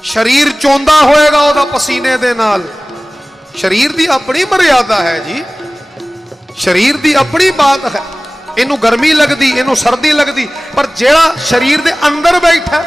ਸਰੀਰ ਚੋਂਦਾ ਹੋਏਗਾ ਉਹਦਾ ਪਸੀਨੇ ਦੇ ਨਾਲ। ਸਰੀਰ ਦੀ ਆਪਣੀ ਮਰਿਆਦਾ ਹੈ ਜੀ। ਸਰੀਰ ਦੀ ਆਪਣੀ ਬਾਤ ਹੈ। ਇਹਨੂੰ ਗਰਮੀ ਲੱਗਦੀ, ਇਹਨੂੰ ਸਰਦੀ ਲੱਗਦੀ, ਪਰ ਜਿਹੜਾ ਸਰੀਰ ਦੇ ਅੰਦਰ ਬੈਠਾ,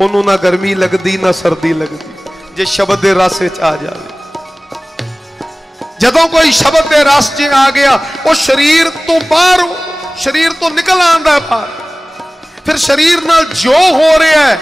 ਉਹਨੂੰ ਨਾ ਗਰਮੀ ਲੱਗਦੀ, ਨਾ ਸਰਦੀ ਲੱਗਦੀ। ਜੇ ਸ਼ਬਦ ਦੇ ਰਸ ਵਿੱਚ ਆ ਜਾਵੇ। ਜਦੋਂ ਕੋਈ ਸ਼ਬਦ ਦੇ ਰਸ 'ਚ ਆ ਗਿਆ, ਉਹ ਸਰੀਰ ਤੋਂ ਬਾਹਰ, ਸਰੀਰ ਤੋਂ ਨਿਕਲ ਆਂਦਾ ਬਾਹਰ। ਫਿਰ ਸਰੀਰ ਨਾਲ ਜੋ ਹੋ ਰਿਹਾ ਹੈ,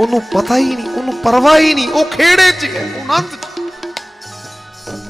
ਉਹਨੂੰ ਪਤਾ ਹੀ ਨਹੀਂ, ਉਹਨੂੰ ਪਰਵਾਹ ਹੀ ਨਹੀਂ, ਉਹ ਖੇੜੇ 'ਚ ਹੈ, ਉਹ ਆਨੰਦ 'ਚ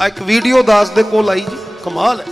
ਇੱਕ ਵੀਡੀਓ ਦਾਸ ਦੇ ਕੋਲ ਆਈ ਜੀ, ਕਮਾਲ ਹੈ।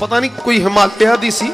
ਪਤਾ ਨਹੀਂ ਕੋਈ ਹਿਮਾਲਿਆ ਦੀ ਸੀ।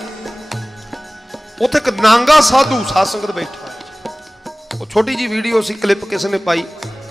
ਉੱਥੇ ਇੱਕ ਨਾਂਗਾ ਸਾਧੂ ਸਾਧ ਸੰਗਤ ਬੈਠਾ ਉਹ ਛੋਟੀ ਜੀ ਵੀਡੀਓ ਸੀ, ਕਲਿੱਪ ਕਿਸੇ ਨੇ ਪਾਈ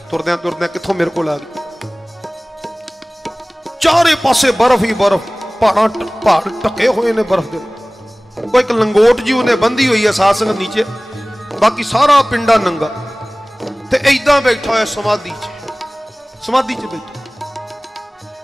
ਤੁਰਦਿਆਂ ਤੁਰਦਿਆਂ ਕਿੱਥੋਂ ਮੇਰੇ ਕੋਲ ਆ ਗਈ। ਚਾਰੇ ਪਾਸੇ ਬਰਫ਼ ਹੀ ਬਰਫ਼, ਪਹਾੜਾਂ ਪਹਾੜ ਟਕੇ ਹੋਏ ਨੇ ਬਰਫ਼ ਦੇ। ਨਾਲ। ਉਹ ਇੱਕ ਲੰਗੋਟ ਜੀ ਉਹਨੇ ਬੰਦੀ ਹੋਈ ਹੈ ਸਾਧ ਸੰਗਤ ਨੀਚੇ। ਬਾਕੀ ਸਾਰਾ ਪਿੰਡਾ ਨੰਗਾ। ਤੇ ਐਦਾਂ ਬੈਠਾ ਹੋਇਆ ਸਮਾਧੀ 'ਚ। ਸਮਾਧੀ 'ਚ ਬੈਠਾ।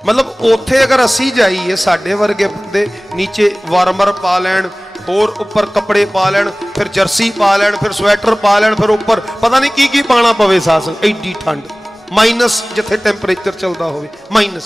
ਮਤਲਬ ਉੱਥੇ ਅਗਰ ਅਸੀਂ ਜਾਈਏ, ਸਾਡੇ ਵਰਗੇ ਬੰਦੇ ਨੀਚੇ ਵਾਰਮਰ ਪਾ ਲੈਣ, ਹੋਰ ਉੱਪਰ ਕੱਪੜੇ ਪਾ ਲੈਣ, ਫਿਰ ਜਰਸੀ ਪਾ ਲੈਣ, ਫਿਰ ਸਵੈਟਰ ਪਾ ਲੈਣ, ਫਿਰ ਉੱਪਰ ਪਤਾ ਨਹੀਂ ਕੀ ਕੀ ਪਾਣਾ ਪਵੇ ਸਾਸਨ। ਐਡੀ ਠੰਡ। ਮਾਈਨਸ ਜਿੱਥੇ ਟੈਂਪਰੇਚਰ ਚੱਲਦਾ ਹੋਵੇ। ਮਾਈਨਸ।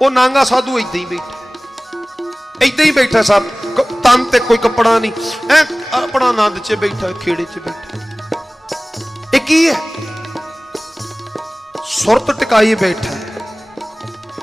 ਉਹ ਨਾਂਗਾ ਸਾਧੂ ਇੱਦਾਂ ਹੀ ਬੈਠਾ। ਇੱਦਾਂ ਹੀ ਬੈਠਾ ਸਭ। ਤਨ ਤੇ ਕੋਈ ਕੱਪੜਾ ਨਹੀਂ। ਐ ਆਪਣਾ ਆਨੰਦ 'ਚ ਬੈਠਾ, ਖੇੜੇ 'ਚ ਬੈਠਾ। ਇਹ ਕੀ ਹੈ? ਸੁਰਤ ਟਿਕਾਈ ਬੈਠਾ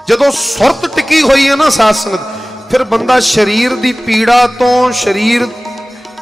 ਜਦੋਂ ਸੁਰਤ ਟਿਕੀ ਹੋਈ ਹੈ ਨਾ ਸਾਧ ਸੰਗਤ, ਫਿਰ ਬੰਦਾ ਸਰੀਰ ਦੀ ਪੀੜਾ ਤੋਂ ਸਰੀਰ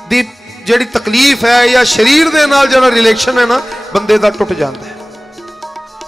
ਦੀ ਜਿਹੜੀ ਤਕਲੀਫ ਹੈ ਜਾਂ ਸਰੀਰ ਦੇ ਨਾਲ ਜਿਹੜਾ ਰਿਲੇਸ਼ਨ ਹੈ ਨਾ, ਬੰਦੇ ਦਾ ਟੁੱਟ ਜਾਂਦਾ ਹੈ।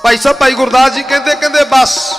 ਭਾਈ ਸਾਹਿਬ, ਭਾਈ ਗੁਰਦਾਸ ਜੀ ਕਹਿੰਦੇ ਕਹਿੰਦੇ, ਬਸ।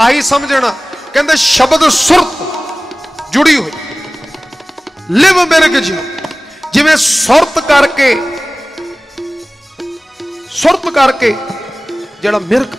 ਆਹੀ ਸਮਝਣਾ। ਕਹਿੰਦੇ, ਸ਼ਬਦ ਸੁਰਤ ਜੁੜੀ ਹੋਈ। ਲਿਵ ਮਿਰਗ ਜੀ ਜਿਵੇਂ ਸੁਰਤ ਕਰਕੇ ਸੁਰਤ ਕਰਕੇ ਜਿਹੜਾ ਮਿਰਗ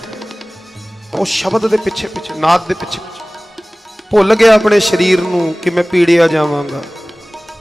ਉਹ ਸ਼ਬਦ ਦੇ ਪਿੱਛੇ ਪਿੱਛੇ, ਨਾਦ ਦੇ ਪਿੱਛੇ ਪਿੱਛੇ। ਭੁੱਲ ਗਿਆ ਆਪਣੇ ਸਰੀਰ ਨੂੰ ਕਿ ਮੈਂ ਪੀੜਿਆ ਜਾਵਾਂਗਾ,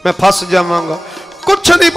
ਮੈਂ ਫਸ ਜਾਵਾਂਗਾ। ਕੁਛ ਨਹੀਂ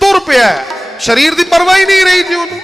ਤੁਰ ਪਿਆ। ਸਰੀਰ ਦੀ ਪਰਵਾਹ ਹੀ ਨਹੀਂ ਰਹੀ ਜੀ ਉਹਨੂੰ।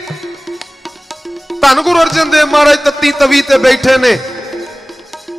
ਧੰਨ ਗੁਰੂ ਅਰਜਨ ਦੇਵ ਮਹਾਰਾਜ ਤੱਤੀ ਤਵੀ ਤੇ ਬੈਠੇ ਨੇ।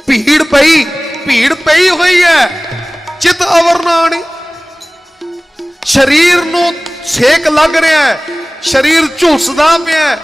ਭੀੜ ਪਈ ਭੀੜ ਪਈ ਹੋਈ ਹੈ। ਚਿਤ ਅਵਰ ਨਾ ਆਣੀ। ਸਰੀਰ ਨੂੰ ਛੇਕ ਲੱਗ ਰਿਹਾ ਹੈ। ਸਰੀਰ ਝੁਲਸਦਾ ਪਿਆ ਹੈ।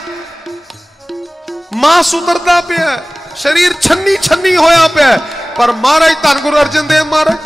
ਮਾਸ ਉਤਰਦਾ ਪਿਆ ਹੈ, ਸਰੀਰ ਛੰਨੀ ਛੰਨੀ ਹੋਇਆ ਪਿਆ ਹੈ। ਪਰ ਮਹਾਰਾਜ ਧੰਨ ਗੁਰੂ ਅਰਜਨ ਦੇਵ ਮਹਾਰਾਜ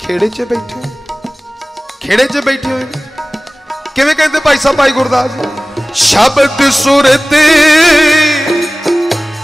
ਖੇੜੇ 'ਚ ਬੈਠੇ ਖੇੜੇ 'ਚ ਬੈਠੇ ਹੋਏ ਕਿਵੇਂ ਕਹਿੰਦੇ ਭਾਈ ਸਾਹਿਬ ਭਾਈ ਗੁਰਦਾਸ ਜੀ? ਸ਼ਬਦ ਸੁਰਤ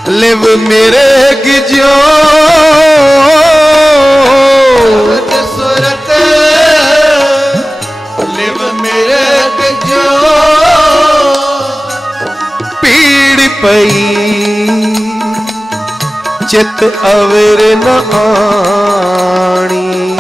ਲਿਵ ਮੇਰੇ ਗਿਜੋ ਸੁਰਤ ਸੁਰਤ ਲਿਵ ਮੇਰੇ ਕਜੋ ਪੀੜ ਪਈ ਚਿਤ ਅਵਰ ਨ ਆਣੀ।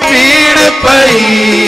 ਪੀੜ ਪਈ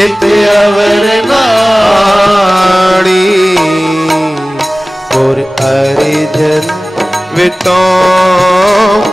ਚਿਤ ਅਵਰ ਨਾੜੀ ਗੁਰ ਅਰਿਜਨ ਵਿਤੋਂ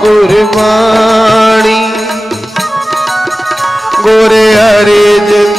ਗੁਰਬਾਣੀ ਗੁਰ ਅਰਿਜਨ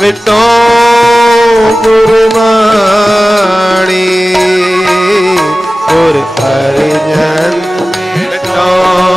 ਵਿਤੋਂ ਗੁਰਬਾਣੀ ਗੁਰ ਅਰਿਜਨ ਵਿਤੋਂ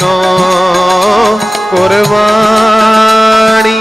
ਮਿਟੋ ਗੁਰਬਾਣੀ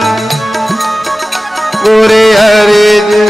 ਗੁਰ ਅਰਜਨ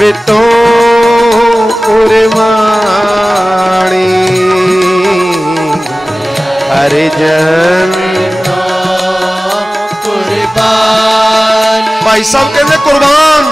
ਮਿਟੋ ਗੁਰਬਾਣੀ ਅਰਜਨ ਕੁਰਬਾਨ। ਭਾਈ ਸਾਹਿਬ ਕਹਿੰਦੇ ਕੁਰਬਾਨ।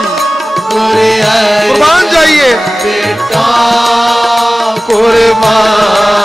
ਕੁਰਬਾਨ ਜਾਈਏ। ਬੇਟਾ ਕੁਰਬਾਨ ਕੁਰਬਾਨੀ।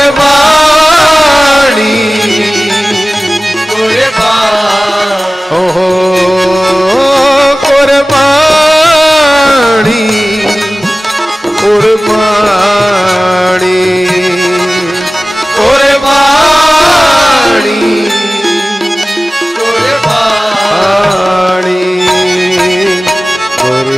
ਕੁਰਬਾਨੀ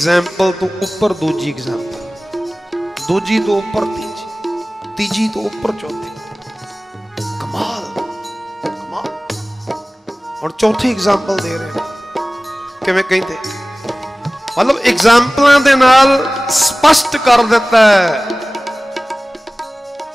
ਐਗਜ਼ਾਮਪਲ ਤੋਂ ਉੱਪਰ ਦੂਜੀ ਐਗਜ਼ਾਮਪਲ ਦੂਜੀ ਤੋਂ ਉੱਪਰ ਤੀਜੀ। ਤੀਜੀ ਤੋਂ ਉੱਪਰ ਚੌਥੀ। ਕਮਾਲ। ਕਮਾਲ। ਹੁਣ ਚੌਥੀ ਐਗਜ਼ਾਮਪਲ ਦੇ ਰਹੇ ਕਿਵੇਂ ਕਹਿੰਦੇ? ਮਤਲਬ ਐਗਜ਼ਾਮਪਲਾਂ ਦੇ ਨਾਲ ਸਪਸ਼ਟ ਕਰ ਦਿੱਤਾ ਹੈ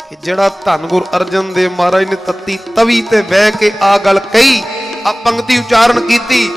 ਕਿ ਜਿਹੜਾ ਧੰਨ ਗੁਰ ਅਰਜਨ ਦੇਵ ਮਹਾਰਾਜ ਨੇ ਤੱਤੀ ਤਵੀ ਤੇ ਬਹਿ ਕੇ ਆ ਗੱਲ ਕਹੀ, ਆ ਪੰਕਤੀ ਉਚਾਰਨ ਕੀਤੀ,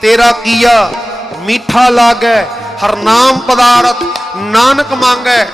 ਤੇਰਾ ਕੀਆ ਮੀਠਾ ਲਾਗੈ ਹਰਨਾਮ ਪਦਾਰਥ ਨਾਨਕ ਮੰਗੈ।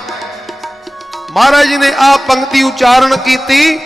ਮਹਾਰਾਜ ਜੀ ਨੇ ਆ ਪੰਕਤੀ ਉਚਾਰਨ ਕੀਤੀ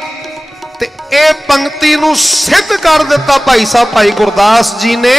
ਤੇ ਇਹ ਪੰਕਤੀ ਨੂੰ ਸਿੱਧ ਕਰ ਦਿੱਤਾ ਭਾਈ ਸਾਹਿਬ, ਭਾਈ ਗੁਰਦਾਸ ਜੀ ਨੇ।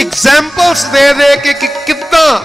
ਐਗਜ਼ਾਮਪਲਸ ਦੇ ਦੇ ਕੇ ਕਿ ਕਿੱਦਾਂ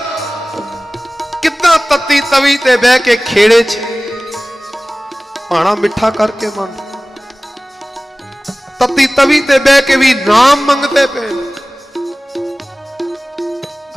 ਕਿੱਦਾਂ ਤੱਤੀ ਤਵੀ ਤੇ ਬਹਿ ਕੇ ਖੇੜੇ 'ਚ ਪਾਣਾ ਮਿੱਠਾ ਕਰਕੇ ਮੰਨ। ਤੱਤੀ ਤਵੀ ਤੇ ਬਹਿ ਕੇ ਵੀ ਨਾਮ ਮੰਗਦੇ ਪਏ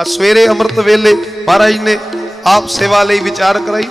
ਆ ਸਵੇਰੇ ਅੰਮ੍ਰਿਤ ਵੇਲੇ ਮਹਾਰਾਜ ਨੇ ਆਪ ਸੇਵਾ ਲਈ ਵਿਚਾਰ ਕਰਾਈ।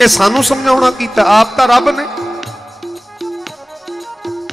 ਇਹ ਸਾਨੂੰ ਸਮਝਾਉਣਾ ਕੀਤਾ, ਆਪ ਤਾਂ ਰੱਬ ਨੇ।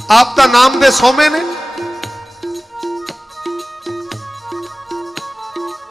ਆਪ ਤਾਂ ਨਾਮ ਦੇ ਸੋਮੇ ਨੇ।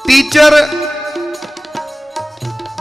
ਟੀਚਰ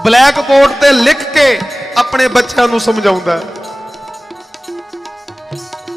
ਬਲੈਕ ਬੋਰਡ ਤੇ ਲਿਖ ਕੇ ਆਪਣੇ ਬੱਚਿਆਂ ਨੂੰ ਸਮਝਾਉਂਦਾ ਹੈ।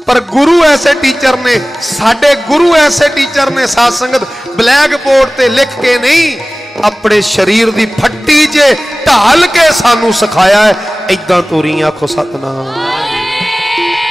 ਪਰ ਗੁਰੂ ਐਸੇ ਟੀਚਰ ਨੇ ਸਾਡੇ ਗੁਰੂ ਐਸੇ ਟੀਚਰ ਨੇ ਸਾਧ ਸੰਗਤ ਬਲੈਕ ਬੋਰਡ ਤੇ ਲਿਖ ਕੇ ਨਹੀਂ ਆਪਣੇ ਸਰੀਰ ਦੀ ਫੱਟੀ 'ਚ ਢਾਲ ਕੇ ਸਾਨੂੰ ਸਿਖਾਇਆ ਹੈ ਐਦਾਂ ਤੋਰੀ ਆਖੋ ਸਤਨਾਮ।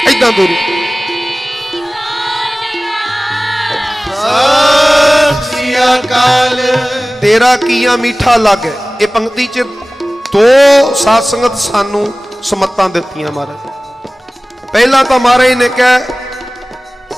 ਐਦਾਂ ਤੋਰੀ। ਸਤਿ ਸ੍ਰੀ ਅਕਾਲ। ਤੇਰਾ ਕੀਆ ਮਿੱਠਾ ਲੱਗ ਇਹ ਪੰਕਤੀ 'ਚ ਦੋ ਸਾਧ ਸੰਗਤ ਸਾਨੂੰ ਸਮੱਤਾਂ ਦਿੱਤੀਆਂ ਮਹਾਰਾਜ। ਪਹਿਲਾਂ ਤਾਂ ਮਹਾਰਾਜ ਨੇ ਕਿਹਾ,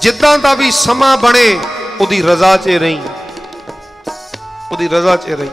ਜਿੱਦਾਂ ਦਾ ਵੀ ਸਮਾਂ ਬਣੇ, ਉਹਦੀ ਰਜ਼ਾ 'ਚ ਰਹੀ। ਉਹਦੀ ਰਜ਼ਾ 'ਚ ਰਹੀ।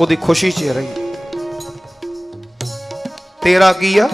ਉਹਦੀ ਖੁਸ਼ੀ 'ਚ ਰਹੀ। ਤੇਰਾ ਕੀ ਆ?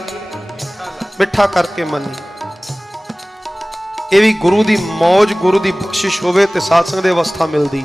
ਮਿੱਠਾ ਕਰਕੇ ਮੰਨੀ। ਇਹ ਵੀ ਗੁਰੂ ਦੀ ਮੌਜ, ਗੁਰੂ ਦੀ ਬਖਸ਼ਿਸ਼ ਹੋਵੇ ਤੇ ਸਾਧ ਸੰਗਤ ਦੀ ਅਵਸਥਾ ਮਿਲਦੀ।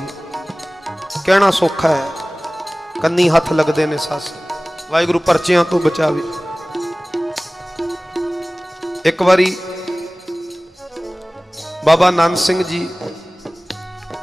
ਕਹਿਣਾ ਸੌਖਾ ਹੈ। ਕੰਨੀ ਹੱਥ ਲੱਗਦੇ ਨੇ ਸਾਧ ਵਾਹਿਗੁਰੂ ਪਰਚਿਆਂ ਤੋਂ ਬਚਾਵੇ। ਇੱਕ ਵਾਰੀ ਬਾਬਾ ਨੰਦ ਸਿੰਘ ਜੀ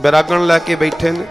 ਬਿਰਾਗਣ ਲੈ ਕੇ ਬੈਠੇ ਨੇ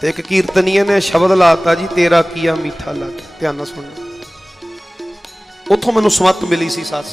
ਤੇ ਇੱਕ ਕੀਰਤਨੀਏ ਨੇ ਸ਼ਬਦ ਲਾਤਾ ਜੀ, ਤੇਰਾ ਕੀਆ ਮਿੱਠਾ ਲੱਗ। ਧਿਆਨ ਨਾਲ ਸੁਣਨਾ ਉੱਥੋਂ ਮੈਨੂੰ ਸਮਤ ਮਿਲੀ ਸੀ ਸਾਧ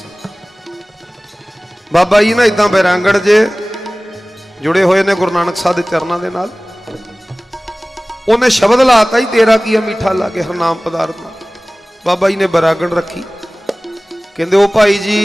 ਬਾਬਾ ਜੀ ਨਾ ਇਦਾਂ ਬੈਰਾਂਗੜ ਜੇ ਜੁੜੇ ਹੋਏ ਨੇ ਗੁਰੂ ਨਾਨਕ ਸਾਹਿਬ ਦੇ ਚਰਨਾਂ ਦੇ ਨਾਲ। ਉਹਨੇ ਸ਼ਬਦ ਲਾਤਾ ਹੀ ਤੇਰਾ ਕੀ ਆ ਮਿੱਠਾ ਕੇ ਹਰਨਾਮ ਪਦਾਰਥ ਨਾਲ। ਬਾਬਾ ਜੀ ਨੇ ਬੈਰਾਂਗੜ ਰੱਖੀ। ਕਹਿੰਦੇ ਉਹ ਭਾਈ ਜੀ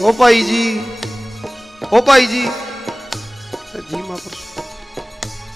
ਉਹ ਭਾਈ ਜੀ ਉਹ ਭਾਈ ਜੀ। ਜੀ ਮਹਾਂਪੁਰਸ਼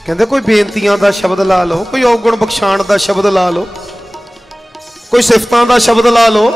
ਕਹਿੰਦੇ, ਕੋਈ ਬੇਨਤੀਆਂ ਦਾ ਸ਼ਬਦ ਲਾ ਲਓ, ਕੋਈ ਔਗਣ ਬਖਸ਼ਾਣ ਦਾ ਸ਼ਬਦ ਲਾ ਲਓ, ਕੋਈ ਸਿਫਤਾਂ ਦਾ ਸ਼ਬਦ ਲਾ ਲਓ।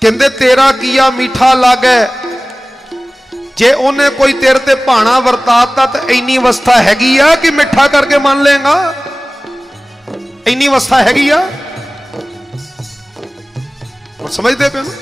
ਕਹਿੰਦੇ, ਤੇਰਾ ਕੀਆ ਮਿੱਠਾ ਲਾਗੈ? ਜੇ ਉਹਨੇ ਕੋਈ ਤੇਰੇ ਤੇ ਭਾਣਾ ਵਰਤਾਤਾ ਤਾਂ ਇੰਨੀ ਅਵਸਥਾ ਹੈਗੀ ਆ ਕਿ ਮਿੱਠਾ ਕਰਕੇ ਮੰਨ ਲੇਗਾ ਇੰਨੀ ਅਵਸਥਾ ਹੈਗੀ ਆ? ਹੁਣ ਸਮਝਦੇ ਪਏ ਨੂੰ?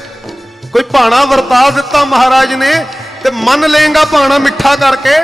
ਕੋਈ ਭਾਣਾ ਵਰਤਾ ਦਿੱਤਾ ਮਹਾਰਾਜ ਨੇ ਤੇ ਮੰਨ ਲੇਗਾ ਭਾਣਾ ਮਿੱਠਾ ਕਰਕੇ,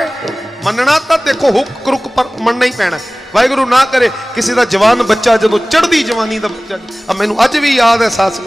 ਮੰਨਣਾ ਤਾਂ ਦੇਖੋ ਹੁੱਕ ਰੁਕ ਪਰ ਮੰਨਣਾ ਹੀ ਪੈਣਾ। ਵਾਹਿਗੁਰੂ ਨਾ ਕਰੇ ਕਿਸੇ ਦਾ ਜਵਾਨ ਬੱਚਾ ਜਦੋਂ ਚੜ੍ਹਦੀ ਜਵਾਨੀ ਦਾ ਬੱਚਾ ਆ ਮੈਨੂੰ ਅੱਜ ਵੀ ਯਾਦ ਹੈ ਸਾਸ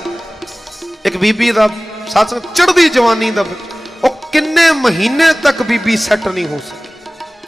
ਇੱਕ ਬੀਬੀ ਦਾ ਸਾਸ ਚੜ੍ਹਦੀ ਜਵਾਨੀ ਦਾ ਬੱਚਾ। ਉਹ ਕਿੰਨੇ ਮਹੀਨੇ ਤੱਕ ਬੀਬੀ ਸੈੱਟ ਨਹੀਂ ਹੋ ਸਕੀ?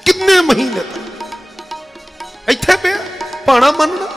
ਕਿੰਨੇ ਮਹੀਨੇ ਤੱਕ? ਇੱਥੇ ਪਿਆ, ਭਾਣਾ ਮੰਨਣਾ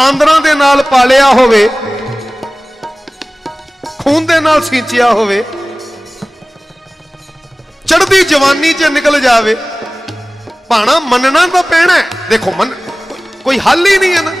ਆਂਦਰਾਂ ਦੇ ਨਾਲ ਪਾਲਿਆ ਹੋਵੇ, ਖੂਨ ਦੇ ਨਾਲ ਸਿੰਚਿਆ ਹੋਵੇ ਚੜਦੀ ਜਵਾਨੀ 'ਚ ਨਿਕਲ ਜਾਵੇ, ਭਾਣਾ ਮੰਨਣਾ ਤਾਂ ਪੈਣਾ ਦੇਖੋ, ਮੰਨ, ਕੋਈ- ਕੋਈ ਹੱਲ ਹੀ ਨਹੀਂ ਹੈ ਨਾ।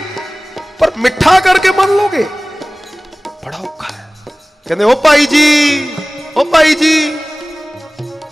ਪਰ ਮਿੱਠਾ ਕਰਕੇ ਮੰਨ ਲੋਗੇ। ਬੜਾ ਔਖਾ ਹੈ। ਕਹਿੰਦੇ ਉਹ ਭਾਈ ਜੀ ਉਹ ਭਾਈ ਜੀ,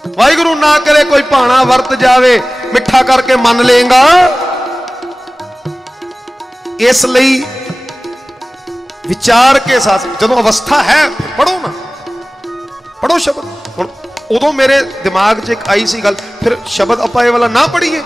ਵਾਹਿਗੁਰੂ ਨਾ ਕਰੇ ਕੋਈ ਭਾਣਾ ਵਰਤ ਜਾਵੇ, ਮਿੱਠਾ ਕਰਕੇ ਮੰਨ ਲੇਗਾ ਇਸ ਲਈ ਵਿਚਾਰ ਕੇ ਸਾਥ, ਜਦੋਂ ਅਵਸਥਾ ਹੈ ਪੜੋ ਨਾ। ਪੜੋ ਸ਼ਬਦ। ਹੁਣ ਉਦੋਂ ਮੇਰੇ ਦਿਮਾਗ 'ਚ ਇੱਕ ਆਈ ਸੀ ਗੱਲ, ਫਿਰ ਸ਼ਬਦ ਆਪਾਂ ਇਹ ਵਾਲਾ ਨਾ ਪੜੀਏ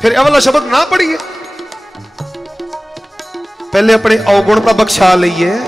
ਫਿਰ ਇਹ ਵਾਲਾ ਸ਼ਬਦ ਨਾ ਪੜੀਏ ਪਹਿਲੇ ਆਪਣੇ ਔਗੁਣ ਤਾਂ ਬਖਸ਼ਾ ਲਈਏ।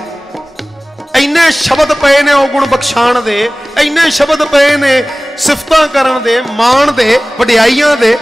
ਇੰਨੇ ਸ਼ਬਦ ਪਏ ਨੇ ਔਗੁਣ ਬਖਸ਼ਾਣ ਦੇ, ਇੰਨੇ ਸ਼ਬਦ ਪਏ ਨੇ ਸਿਫਤਾਂ ਕਰਨ ਦੇ, ਮਾਣ ਦੇ, ਵਡਿਆਈਆਂ ਦੇ।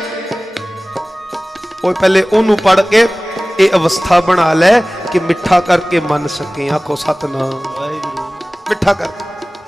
ਉਹ ਪਹਿਲੇ ਉਹਨੂੰ ਪੜ ਕੇ ਇਹ ਅਵਸਥਾ ਬਣਾ ਲੈ ਕਿ ਮਿੱਠਾ ਕਰਕੇ ਮੰਨ ਸਕੇ ਆਖੋ ਸਤਨਾਮ। ਵਾਹਿਗੁਰੂ। ਮਿੱਠਾ ਕਰ।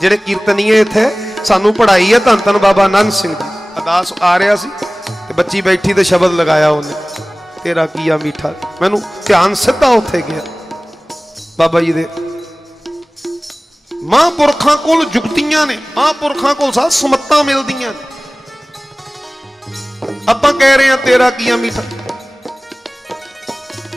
ਜਿਹੜੇ ਕੀਰਤਨੀਏ ਇੱਥੇ ਸਾਨੂੰ ਪੜਾਈ ਹੈ ਧੰਨ ਧੰਨ ਬਾਬਾ ਆਨੰਦ ਸਿੰਘ ਜੀ। ਅਰਦਾਸ ਆ ਰਿਹਾ ਸੀ ਤੇ ਬੱਚੀ ਬੈਠੀ ਤੇ ਸ਼ਬਦ ਲਗਾਇਆ ਉਹਨੇ। ਤੇਰਾ ਕੀਆ ਮਿੱਠਾ? ਮੈਨੂੰ ਧਿਆਨ ਸਿੱਧਾ ਉੱਥੇ ਗਿਆ। ਬਾਬਾ ਜੀ ਦੇ ਮਹਾਂਪੁਰਖਾਂ ਕੋਲ ਜੁਗਤੀਆਂ ਨੇ। ਮਹਾਂਪੁਰਖਾਂ ਕੋਲ ਸਾਹ ਸਮੱਤਾਂ ਮਿਲਦੀਆਂ ਆਪਾਂ ਕਹਿ ਰਹੇ ਹਾਂ ਤੇਰਾ ਕੀਆ ਮਿੱਠਾ?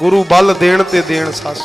ਗੁਰੂ ਬਲ ਦੇਣ ਤੇ ਦੇਣ ਸੱਸ।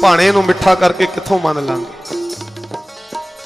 ਭਾਣੇ ਨੂੰ ਮਿੱਠਾ ਕਰਕੇ ਕਿੱਥੋਂ ਮੰਨ ਲਾਂਗੇ?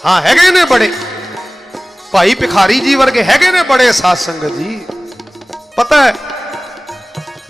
ਹਾਂ, ਹੈਗੇ ਨੇ ਬੜੇ। ਭਾਈ ਭਿਖਾਰੀ ਜੀ ਵਰਗੇ ਹੈਗੇ ਨੇ ਬੜੇ ਸਾਧ ਸੰਗਤ ਜੀ। ਪਤਾ ਹੈ,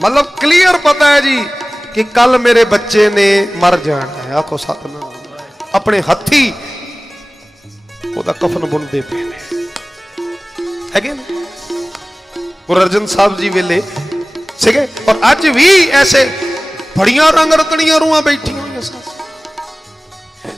ਮਤਲਬ ਕਲੀਅਰ ਪਤਾ ਹੈ ਜੀ ਕਿ ਕੱਲ ਮੇਰੇ ਬੱਚੇ ਨੇ ਮਰ ਜਾਣਾ ਹੈ। ਆਖੋ ਸਤਨਾਮ। ਆਪਣੇ ਹੱਥੀ ਉਹਦਾ ਕਫਨ ਬੁਣਦੇ ਪਏ ਨੇ। ਹੈਗੇ ਨੇ? ਗੁਰੂ ਅਰਜਨ ਸਾਹਿਬ ਜੀ ਵੇਲੇ ਸੀਗੇ। ਔਰ ਅੱਜ ਵੀ ਐਸੇ ਬੜੀਆਂ ਰੰਗ ਰਤਣੀਆਂ ਰੂਹਾਂ ਬੈਠੀਆਂ ਹੋਈਆਂ ਸਨ।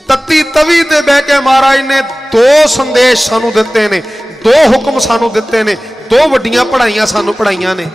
ਤੱਤੀ ਤਵੀ ਤੇ ਬਹਿ ਕੇ ਮਹਾਰਾਜ ਨੇ ਦੋ ਸੰਦੇਸ਼ ਸਾਨੂੰ ਦਿੱਤੇ ਨੇ, ਦੋ ਹੁਕਮ ਸਾਨੂੰ ਦਿੱਤੇ ਨੇ, ਦੋ ਵੱਡੀਆਂ ਪੜ੍ਹਾਈਆਂ ਸਾਨੂੰ ਪੜ੍ਹਾਈਆਂ ਨੇ।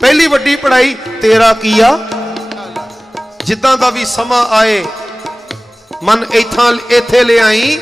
ਪਹਿਲੀ ਵੱਡੀ ਪੜ੍ਹਾਈ, ਤੇਰਾ ਕੀਆ ਜਿੱਦਾਂ ਦਾ ਵੀ ਸਮਾਂ ਆਏ, ਮਨ ਇਥਾਂ ਇੱਥੇ ਲਿਆਈ।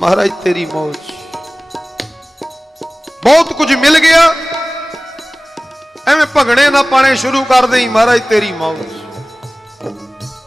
ਮਹਾਰਾਜ ਤੇਰੀ ਮੌਜ। ਬਹੁਤ ਕੁਝ ਮਿਲ ਗਿਆ। ਐਵੇਂ ਭਗਣੇ ਨਾ ਪਾਣੇ ਸ਼ੁਰੂ ਕਰ ਦੇਈ ਮਹਾਰਾਜ ਤੇਰੀ ਮੌਜ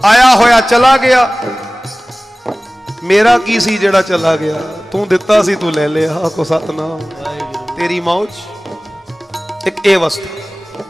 ਆਇਆ ਹੋਇਆ ਚਲਾ ਗਿਆ। ਮੇਰਾ ਕੀ ਸੀ ਜਿਹੜਾ ਚਲਾ ਗਿਆ? ਤੂੰ ਦਿੱਤਾ ਸੀ ਤੂੰ ਲੈ ਲਿਆ। ਆਖੋ ਸਤਨਾਮ। ਤੇਰੀ ਮੌਜ ਇੱਕ ਇਹ ਅਵਸਥਾ।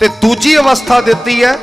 ਤੇ ਦੂਜੀ ਅਵਸਥਾ ਦਿੱਤੀ ਹੈ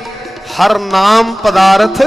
ਹਰ ਨਾਮ ਪਦਾਰਥ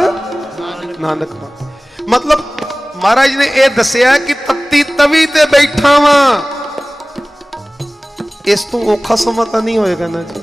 ਨਾਨਕ ਮਤਲਬ ਮਹਾਰਾਜ ਨੇ ਇਹ ਦੱਸਿਆ ਕਿ ਤੱਤੀ ਤਵੀ ਤੇ ਬੈਠਾ ਵਾਂ। ਇਸ ਤੋਂ ਔਖਾ ਸਮਾਂ ਤਾਂ ਨਹੀਂ ਹੋਏਗਾ ਨਾ ਜੀ।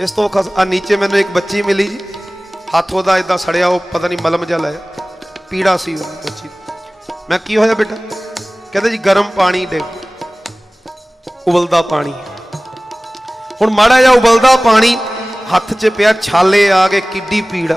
ਇਸ ਤੋਂ ਔਖਾ ਆ ਨੀਚੇ ਮੈਨੂੰ ਇੱਕ ਬੱਚੀ ਮਿਲੀ ਜੀ। ਹੱਥ ਉਹਦਾ ਇਦਾਂ ਸੜਿਆ, ਉਹ ਪਤਾ ਨਹੀਂ ਮਲਮ ਜਿਹਾ ਲਾਇਆ। ਪੀੜਾ ਸੀ ਉਹ ਬੱਚੀ ਮੈਂ ਕੀ ਹੋਇਆ ਬੇਟਾ? ਕਹਿੰਦੇ ਜੀ, ਗਰਮ ਪਾਣੀ ਦੇ। ਉਬਲਦਾ ਪਾਣੀ। ਹੁਣ ਮਾੜਾ ਜਿਹਾ ਉਬਲਦਾ ਪਾਣੀ ਹੱਥ 'ਚ ਪਿਆ, ਛਾਲੇ ਆ ਕੇ ਕਿੱਡੀ ਪੀੜ।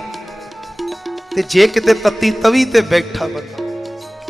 ਤੇ ਜੇ ਕਿਤੇ ਤੱਤੀ ਤਵੀ ਤੇ ਬੈਠਾ ਬੰਦਾ,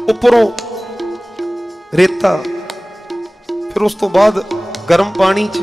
ਉੱਪਰੋਂ ਰੇਤਾ ਫਿਰ ਉਸ ਤੋਂ ਬਾਅਦ ਗਰਮ ਪਾਣੀ 'ਚ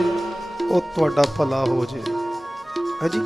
ਉਹ ਤੁਹਾਡਾ ਭਲਾ ਹੋ ਜੇ। ਹਾਂਜੀ?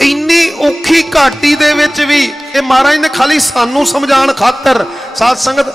ਇੰਨੀ ਔਖੀ ਘਾਟੀ ਦੇ ਵਿੱਚ ਵੀ ਇਹ ਮਹਾਰਾਜ ਨੇ ਖਾਲੀ ਸਾਨੂੰ ਸਮਝਾਉਣ ਖਾਤਰ, ਸਾਧ ਸੰਗਤ,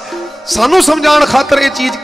ਸਾਨੂੰ ਸਮਝਾਉਣ ਖਾਤਰ ਇਹ ਚੀਜ਼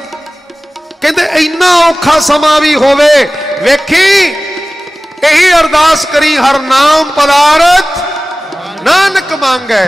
ਕਹਿੰਦੇ, ਇੰਨਾ ਔਖਾ ਸਮਾਂ ਵੀ ਹੋਵੇ, ਵੇਖੀ, ਇਹੀ ਅਰਦਾਸ ਕਰੀ, ਹਰ ਨਾਮ ਪਦਾਰਥ ਨਾਨਕ ਮੰਗੈ।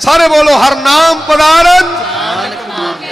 ਸਾਰੇ ਬੋਲੋ, ਹਰ ਨਾਮ ਪਦਾਰਥ ਹਰ ਨਾਮ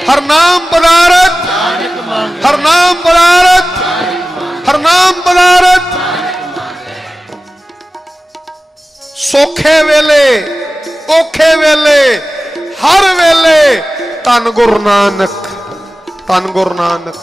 ਪਦਾਰਥ ਹਰ ਨਾਮ ਪਦਾਰਥ ਹਰ ਨਾਮ ਪਦਾਰਥ ਸੋਖੇ ਵੇਲੇ ਔਖੇ ਵੇਲੇ ਹਰ ਵੇਲੇ ਧੰਨ ਗੁਰੂ ਨਾਨਕ ਧੰਨ ਗੁਰੂ ਨਾਨਕ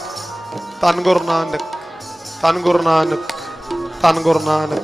ਧੰਨ ਗੁਰੂ ਨਾਨਕ ਧੰਨ ਗੁਰੂ ਨਾਨਕ ਧੰਨ ਗੁਰੂ ਨਾਨਕ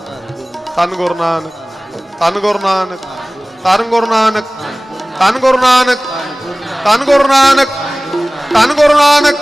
ਧੰਨ ਗੁਰੂ ਨਾਨਕ ਧੰਨ ਗੁਰੂ ਨਾਨਕ ਧੰਨ ਗੁਰੂ ਨਾਨਕ ਧੰਨ ਗੁਰੂ ਨਾਨਕ ਧੰਨ ਗੁਰੂ ਨਾਨਕ ਧੰਨ ਗੁਰੂ ਨਾਨਕ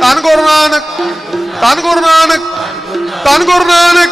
ਧੰਨ ਗੁਰੂ ਨਾਨਕ ਧੰਨ ਗੁਰੂ ਨਾਨਕ ਧੰਨ ਗੁਰੂ ਨਾਨਕ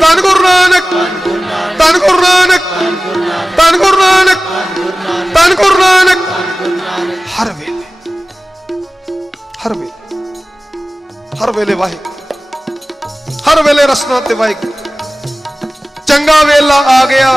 ਧੰਨ ਗੁਰੂ ਨਾਨਕ ਧੰਨ ਗੁਰੂ ਨਾਨਕ ਧੰਨ ਗੁਰੂ ਨਾਨਕ ਧੰਨ ਗੁਰੂ ਨਾਨਕ ਹਰ ਵੇਲੇ ਹਰ ਵੇਲੇ ਹਰ ਵੇਲੇ ਵਾਹਿਗੁਰੂ ਹਰ ਵੇਲੇ ਰਸਨਾ ਤੇ ਵਾਹਿਗੁਰੂ ਚੰਗਾ ਵੇਲਾ ਆ ਗਿਆ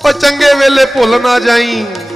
ਉਹ ਚੰਗੇ ਵੇਲੇ ਭੁੱਲ ਨਾ ਜਾਈ ਪਰ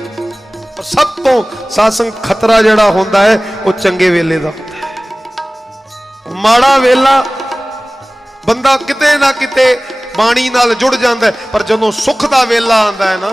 ਸਭ ਤੋਂ ਸਾਸੰਗ ਖਤਰਾ ਜਿਹੜਾ ਹੁੰਦਾ ਹੈ, ਉਹ ਚੰਗੇ ਵੇਲੇ ਦਾ ਹੁੰਦਾ ਹੈ। ਮਾੜਾ ਵੇਲਾ ਬੰਦਾ ਕਿਤੇ ਨਾ ਕਿਤੇ ਬਾਣੀ ਨਾਲ ਜੁੜ ਜਾਂਦਾ ਪਰ ਜਦੋਂ ਸੁੱਖ ਦਾ ਵੇਲਾ ਆਂਦਾ ਹੈ ਨਾ,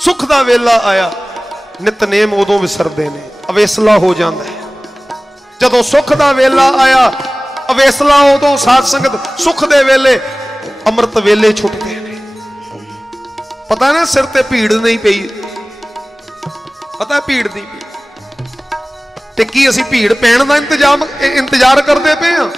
ਸੁੱਖ ਦਾ ਵੇਲਾ ਆਇਆ ਨਿਤਨੇਮ ਉਦੋਂ ਵਿਸਰਦੇ ਨੇ, ਅਵੇਸਲਾ ਹੋ ਜਾਂਦਾ ਹੈ। ਜਦੋਂ ਸੁੱਖ ਦਾ ਵੇਲਾ ਆਇਆ, ਅਵੇਸਲਾ ਉਦੋਂ ਸਾਧ ਸੰਗਤ ਸੁੱਖ ਦੇ ਵੇਲੇ, ਅੰਮ੍ਰਿਤ ਵੇਲੇ ਛੁੱਟਦੇ ਨੇ। ਪਤਾ ਨਾ ਸਿਰ ਤੇ ਭੀੜ ਨਹੀਂ ਪਈ ਪਤਾ ਭੀੜ ਪਈ ਤੇ ਕੀ ਅਸੀਂ ਭੀੜ ਪੈਣ ਦਾ ਇੰਤਜ਼ਾਮ ਇੰਤਜ਼ਾਰ ਕਰਦੇ ਪਏ ਆ?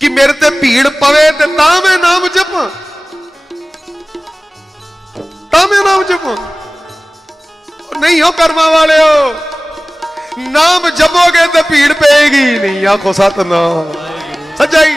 ਕਿ ਮੇਰੇ ਤੇ ਭੀੜ ਪਵੇ ਤੇ ਤਾਂ ਮੈਂ ਨਾਮ ਜਪਾਂ? ਤਾਂ ਮੈਂ ਨਾਮ ਜਪਾਂ? ਨਹੀਂ ਹੋ ਕਰਮਾਂ ਵਾਲਿਓ ਨਾਮ ਜਪੋਗੇ ਤੇ ਭੀੜ ਪਏਗੀ ਨਹੀਂ ਆਖੋ ਸਤਨਾਮ। ਸੱਚਾਈ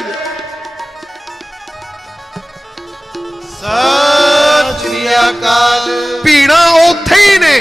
ਸਤਿ ਸ੍ਰੀ ਅਕਾਲ। ਭੀੜਾਂ ਉੱਥੇ ਹੀ ਨੇ।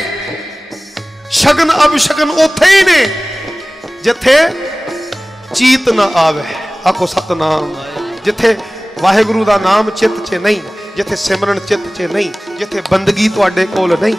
ਸ਼ਗਨ ਅਬਸ਼ਗਨ ਉੱਥੇ ਹੀ ਨੇ, ਜਿੱਥੇ ਚੀਤ ਨਾ ਆਵੇ। ਆਖੋ ਸਤਨਾਮ। ਜਿੱਥੇ ਵਾਹਿਗੁਰੂ ਦਾ ਨਾਮ ਚਿੱਤ 'ਚ ਨਹੀਂ, ਜਿੱਥੇ ਸਿਮਰਨ ਚਿੱਤ 'ਚ ਨਹੀਂ, ਜਿੱਥੇ ਬੰਦਗੀ ਤੁਹਾਡੇ ਕੋਲ ਨਹੀਂ।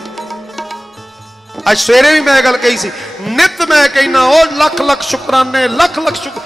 ਅੱਜ ਸਵੇਰੇ ਵੀ ਮੈਂ ਗੱਲ ਕਹੀ ਸੀ, ਨਿਤ ਮੈਂ ਕਹਿਣਾ ਉਹ ਲੱਖ ਲੱਖ ਸ਼ੁਕਰਾਨੇ, ਲੱਖ ਲੱਖ ਸ਼ੁਕਰ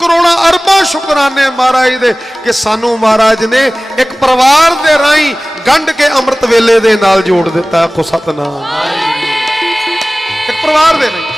ਕਰੋੜਾਂ ਅਰਬਾਂ ਸ਼ੁਕਰਾਨੇ ਮਹਾਰਾਜ ਦੇ ਕਿ ਸਾਨੂੰ ਮਹਾਰਾਜ ਨੇ ਇੱਕ ਪਰਿਵਾਰ ਦੇ ਰਾਹੀਂ ਗੰਢ ਕੇ ਅੰਮ੍ਰਿਤ ਵੇਲੇ ਦੇ ਨਾਲ ਜੋੜ ਦਿੱਤਾ। ਆਖੋ ਸਤਨਾਮ। ਪਰਿਵਾਰ ਦੇ ਰਾਹੀਂ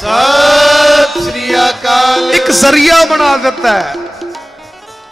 ਸਤਿ ਸ੍ਰੀ ਅਕਾਲ। ਇੱਕ ਜ਼ਰੀਆ ਬਣਾ ਦਿੱਤਾ ਹੈ।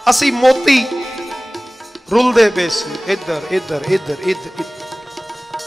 ਅਸੀਂ ਮੋਤੀ ਰੁਲਦੇ ਪਏ ਸੀ। ਇੱਧਰ ਇੱਧਰ ਇੱਧਰ ਇੱਧਰ।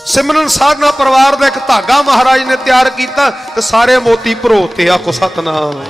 ਸਿਮਰਨ ਸਾਧਨਾ ਪਰਿਵਾਰ ਦਾ ਇੱਕ ਧਾਗਾ ਮਹਾਰਾਜ ਨੇ ਤਿਆਰ ਕੀਤਾ ਤੇ ਸਾਰੇ ਮੋਤੀ ਭਰੋਤੇ ਆਖੋ ਸਤਨਾਮ।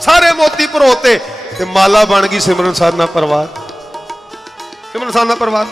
ਸਾਰੇ ਮੋਤੀ ਭਰੋਤੇ ਤੇ ਮਾਲਾ ਬਣ ਗਈ ਸਿਮਰਨ ਸਾਧਨਾ ਪਰਿਵਾਰ। ਸਿਮਰਨ ਸਾਧਨਾ ਪਰਿਵਾਰ।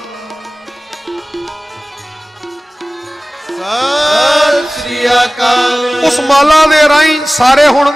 ਸਤਿ ਸ੍ਰੀ ਅਕਾਲ। ਉਸ ਮਾਲਾ ਦੇ ਰਾਹੀਂ ਸਾਰੇ ਹੁਣ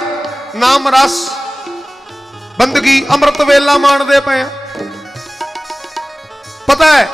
ਨਾਮ ਰਸ, ਬੰਦਗੀ ਅੰਮ੍ਰਿਤ ਵੇਲਾ ਮਾਣਦੇ ਪਏ ਆ। ਪਤਾ ਹੈ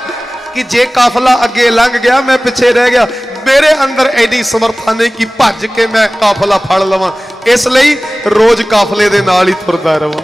ਕਿ ਜੇ ਕਾਫਲਾ ਅੱਗੇ ਲੰਘ ਗਿਆ, ਮੈਂ ਪਿੱਛੇ ਰਹਿ ਗਿਆ। ਮੇਰੇ ਅੰਦਰ ਐਡੀ ਸਮਰੱਥਾ ਨਹੀਂ ਕਿ ਭੱਜ ਕੇ ਮੈਂ ਕਾਫਲਾ ਫੜ ਲਵਾਂ। ਇਸ ਲਈ ਰੋਜ਼ ਕਾਫਲੇ ਦੇ ਨਾਲ ਹੀ ਤੁਰਦਾ ਰਵਾਂ।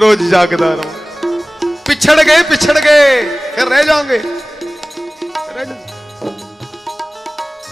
ਰੋਜ਼ ਜਾਗਦਾ ਰਵਾਂ। ਪਿਛੜ ਗਏ ਪਿਛੜ ਗਏ, ਫਿਰ ਰਹਿ ਜਾਵਾਂਗੇ।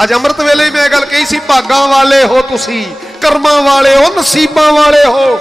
ਅੱਜ ਅੰਮ੍ਰਿਤ ਵੇਲੇ ਮੈਂ ਇਹ ਗੱਲ ਕਹੀ ਸੀ, ਭਾਗਾਂ ਵਾਲੇ ਹੋ ਤੁਸੀਂ, ਕਰਮਾਂ ਵਾਲੇ ਹੋ, ਨਸੀਬਾਂ ਵਾਲੇ ਹੋ,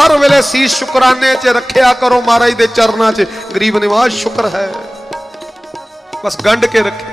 ਹਰ ਵੇਲੇ ਸੀਸ ਸ਼ੁਕਰਾਨੇ 'ਚ ਰੱਖਿਆ ਕਰੋ ਮਹਾਰਾਜ ਦੇ ਚਰਨਾਂ 'ਚ, ਗਰੀਬ ਨਿਵਾਜ ਸ਼ੁਕਰ ਹੈ। ਬਸ ਗੰਢ ਕੇ ਰੱਖੇ।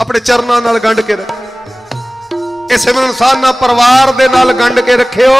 ਆਪਣੇ ਚਰਨਾਂ ਨਾਲ ਗੰਢ ਕੇ ਰੱਖੇ। ਇਹ ਸਿਮਰਨ ਸਾਧਨਾ ਪਰਿਵਾਰ ਦੇ ਨਾਲ ਗੰਢ ਕੇ ਰੱਖਿਓ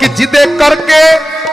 ਕਿ ਜਿਹਦੇ ਕਰਕੇ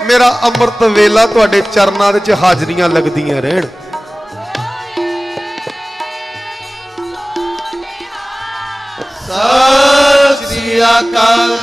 ਮੇਰਾ ਅੰਮ੍ਰਿਤ ਵੇਲਾ ਤੁਹਾਡੇ ਚਰਨਾਂ ਦੇ 'ਚ ਹਾਜ਼ਰੀਆਂ ਲੱਗਦੀਆਂ ਰਹਿਣ। ਸਤਿ ਸ੍ਰੀ ਅਕਾਲ।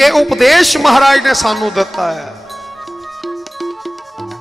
ਇਹ ਉਪਦੇਸ਼ ਮਹਾਰਾਜ ਨੇ ਸਾਨੂੰ ਦਿੱਤਾ ਹੈ।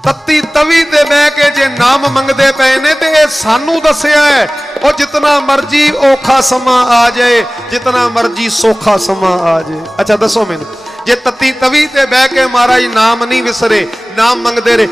ਤੱਤੀ ਤਵੀ ਤੇ ਬਹਿ ਕੇ ਜੇ ਨਾਮ ਮੰਗਦੇ ਪਏ ਨੇ ਤੇ ਇਹ ਸਾਨੂੰ ਦੱਸਿਆ ਹੈ, ਉਹ ਜਿਤਨਾ ਮਰਜ਼ੀ ਔਖਾ ਸਮਾਂ ਆ ਜਾਏ, ਜਿਤਨਾ ਮਰਜ਼ੀ ਸੌਖਾ ਸਮਾਂ ਆ ਜਾਏ। ਅੱਛਾ, ਦੱਸੋ ਮੈਨੂੰ, ਜੇ ਤੱਤੀ ਤਵੀ ਤੇ ਬਹਿ ਕੇ ਮਹਾਰਾਜ ਨਾਮ ਨਹੀਂ ਵਿਸਰੇ, ਨਾਮ ਮੰਗਦੇ ਰਹੇ,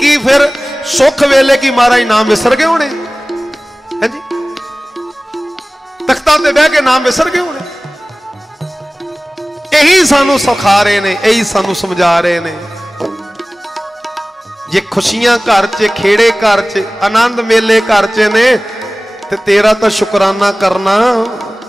ਕੀ ਫਿਰ ਸੁੱਖ ਵੇਲੇ ਕੀ ਮਹਾਰਾਜ ਨਾਮ ਵਿਸਰ ਗਏ ਹੋਣੇ? ਹਾਂਜੀ ਤਖਤਾਂ ਤੇ ਬਹਿ ਕੇ ਨਾਮ ਵਿਸਰ ਗਏ ਹੋਣੇ। ਇਹੀ ਸਾਨੂੰ ਸਿਖਾ ਰਹੇ ਨੇ, ਇਹੀ ਸਾਨੂੰ ਸਮਝਾ ਰਹੇ ਨੇ। ਜੇ ਖੁਸ਼ੀਆਂ ਘਰ 'ਚ, ਖੇੜੇ ਘਰ 'ਚ, ਆਨੰਦ ਮੇਲੇ ਘਰ 'ਚ ਨੇ, ਤੇ ਤੇਰਾ ਤਾਂ ਸ਼ੁਕਰਾਨਾ ਕਰਨਾ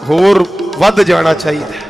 ਹੋਰ ਵੱਧ ਜਾਣਾ ਚਾਹੀਦਾ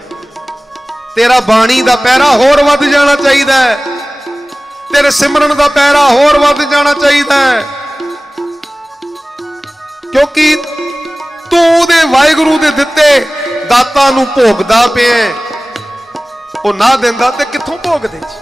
ਤੇਰਾ ਬਾਣੀ ਦਾ ਪਹਿਰਾ ਹੋਰ ਵੱਧ ਜਾਣਾ ਚਾਹੀਦਾ ਤੇਰੇ ਸਿਮਰਨ ਦਾ ਪਹਿਰਾ ਹੋਰ ਵੱਧ ਜਾਣਾ ਚਾਹੀਦਾ ਕਿਉਂਕਿ ਤੂੰ ਉਹਦੇ ਵਾਹਿਗੁਰੂ ਦੇ ਦਿੱਤੇ ਦਾਤਾ ਨੂੰ ਭੋਗਦਾ ਪਿਆ ਉਹ ਨਾ ਦਿੰਦਾ ਤੇ ਕਿੱਥੋਂ ਭੋਗਦੇ ਜੀ?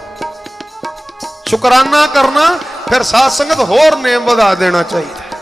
ਸ਼ੁਕਰਾਨਾ ਕਰਨਾ, ਫਿਰ ਸਾਧ ਸੰਗਤ ਹੋਰ ਨੇਮ ਵਧਾ ਦੇਣਾ ਚਾਹੀਦਾ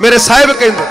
ਮੇਰੇ ਸਾਹਿਬ ਕਹਿੰਦੇ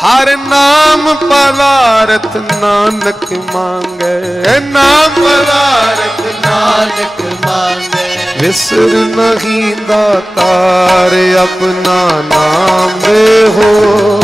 ਹਰ ਨਾਮ ਪਦਾਰਥ ਨਾਨਕ ਮੰਗੇ। ਨਾਮ ਪਦਾਰਥ ਨਾਨਕ ਮੰਗੇ। ਵਿਸਰ ਨਹੀਂ ਦਾਤਾਰ ਆਪਣਾ ਨਾਮ ਦੇ ਹੋ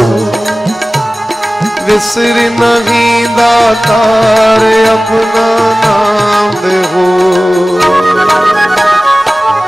ਵਿਸਰ ਨਹੀਂ ਦਾਤਾਰ ਆਪਣਾ ਨਾਮ ਦੇ ਹੋ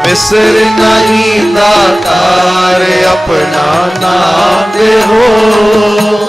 ਵਿਸਰ ਨਹੀਂ ਦਾਤਾਰ ਆਪਣਾ ਨਾਮ ਦੇ ਹੋ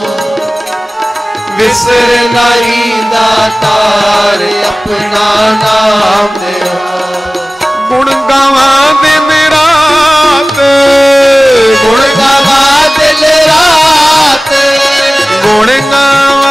ਵਿਸਰ ਨਹੀਂ ਦਾਤਾਰ ਆਪਣਾ ਨਾਮ ਹੋ ਗੁਣ ਗਾਵਾਂ ਦਿਨ ਰਾਤ ਗੁਣ ਗਵਾ ਦਿਲ ਰਾਤ ਗੁਣ ਗਾਵਾਂ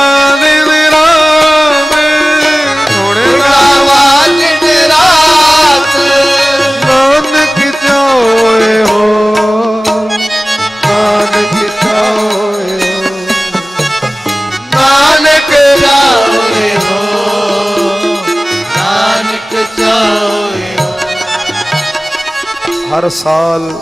ਹਰ ਸਾਲ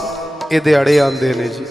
ਇਹ ਦਿਹਾੜੇ ਆਉਂਦੇ ਨੇ ਜੀ।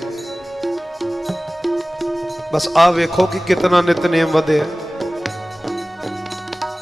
ਬਸ ਆ ਵੇਖੋ ਕਿ ਕਿਤਨਾ ਨਿਤਨੇਮ ਵਧਿਆ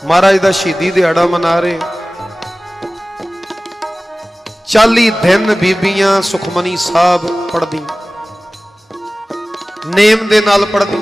ਮਹਾਰਾਜ ਦਾ ਸ਼ਹੀਦੀ ਦਿਹਾੜਾ ਮਨਾ ਰਹੇ 40 ਦਿਨ ਬੀਬੀਆਂ ਸੁਖਮਨੀ ਸਾਹਿਬ ਪੜਦੀ ਨੇਮ ਦੇ ਨਾਲ ਪੜਦੀ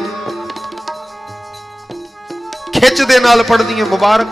ਖਿੱਚ ਦੇ ਨਾਲ ਪੜਦੀਆਂ ਮੁਬਾਰਕ।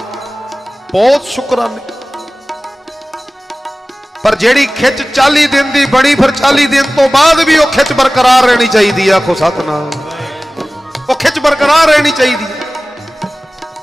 ਬਹੁਤ ਸ਼ੁਕਰਾਨੇ। ਪਰ ਜਿਹੜੀ ਖਿੱਚ 40 ਦਿਨ ਦੀ ਬਣੀ, ਫਿਰ 40 ਦਿਨ ਤੋਂ ਬਾਅਦ ਵੀ ਉਹ ਖਿੱਚ ਬਰਕਰਾਰ ਰਹਿਣੀ ਚਾਹੀਦੀ ਆ ਆਖੋ ਸਤਨਾਮ। ਉਹ ਖਿੱਚ ਬਰਕਰਾਰ ਰਹਿਣੀ ਚਾਹੀਦੀ ਹੈ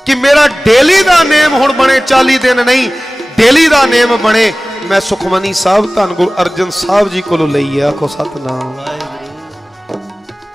ਕਿ ਮੇਰਾ ਡੇਲੀ ਦਾ ਨੇਮ ਹੁਣ ਬਣੇ 40 ਦਿਨ ਨਹੀਂ, ਡੇਲੀ ਦਾ ਨੇਮ ਬਣੇ, ਮੈਂ ਸੁਖਮਨੀ ਸਾਹਿਬ, ਧੰਨ ਗੁਰੂ ਅਰਜਨ ਸਾਹਿਬ ਜੀ ਕੋਲੋਂ ਲਈ ਆ ਆਖੋ ਸਤਨਾਮ।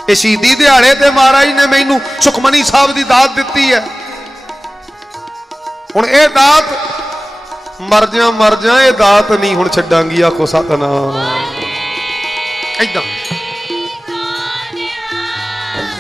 ਇਹ ਸ਼ਹੀਦੀ ਦਿਹਾੜੇ ਤੇ ਮਹਾਰਾਜ ਨੇ ਮੈਨੂੰ ਸੁਖਮਨੀ ਸਾਹਿਬ ਦੀ ਦਾਤ ਦਿੱਤੀ ਹੈ। ਹੁਣ ਇਹ ਦਾਤ ਮਰ ਜਾ ਮਰ ਜਾ ਇਹ ਦਾਤ ਨਹੀਂ ਹੁਣ ਛੱਡਾਂਗੀ ਆਖੋ ਸਤਨਾਮ।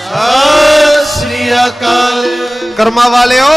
ਸਤਿ ਸ੍ਰੀ ਅਕਾਲ ਕਰਮਾਂ ਵਾਲਿਓ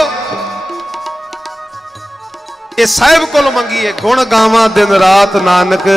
ਇਹ ਸਾਹਿਬ ਕੋਲ ਮੰਗੀਏ ਗੁਣ ਗਾਵਾਂ ਦਿਨ ਰਾਤ ਨਾਨਕ।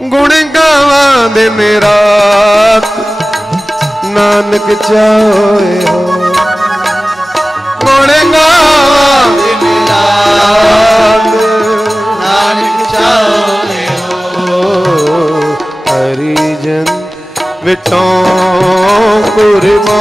ਗੁਣ ਗਾਵਾਂ ਦਿਨ ਰਾਤ ਨਾਨਕ ਚਾਹੇ ਹੋ। ਗੁਣ ਗਾਵਾਂ ਦਿਨ ਰਾਤ ਨਾਨਕ ਕੁਰਬਾਨੀ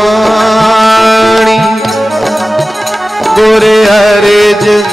ਗੁਰ ਹਰੀ ਜਨ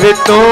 ਵਿਟੋਂ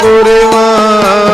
ਕੁਰਬਾਨੀ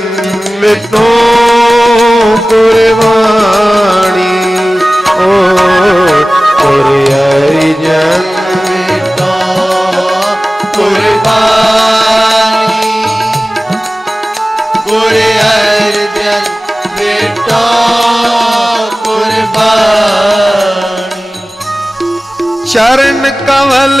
ਕਮਲ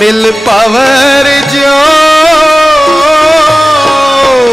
ਮਿਲ ਪਵਰ ਜੋ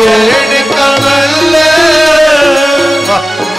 ਚਰਨ ਕਮਲ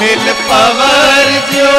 ਮਿਲ ਪਵਰ ਜੋ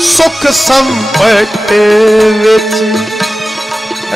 ਸੁਖ ਸੰਪਟ ਵਿੱਚ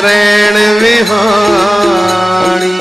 ਰੈਣ ਵਿਹਾਣੀ।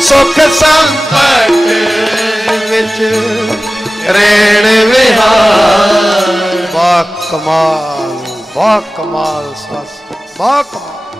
ਸੁਖ ਸੰਪਟ ਵਿੱਚ ਰੈਣ ਵਿਹਾਰ ਬਾ ਕਮਾਲ ਬਾ ਕਮਾਲ ਸਸ ਬਾ ਕਮਾਲ।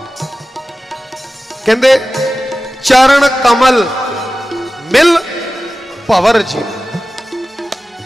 ਕਹਿੰਦੇ, ਚਰਨ ਕਮਲ ਮਿਲ ਭਵਰ ਜੀ।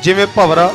ਜਿਵੇਂ ਭਵਰਾ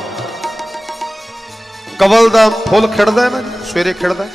ਕਵਲ ਦਾ ਫੁੱਲ ਖਿੜਦਾ ਹੈ ਨਾ, ਸਵੇਰੇ ਖਿੜਦਾ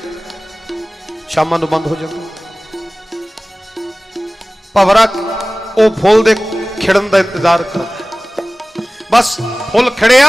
ਸ਼ਾਮਾਂ ਨੂੰ ਬੰਦ ਹੋ ਜਾਂਦਾ ਭਵਰਾ ਉਹ ਫੁੱਲ ਦੇ ਖਿੜਨ ਦਾ ਇੰਤਜ਼ਾਰ ਕਰਦਾ ਬਸ ਫੁੱਲ ਖਿੜਿਆ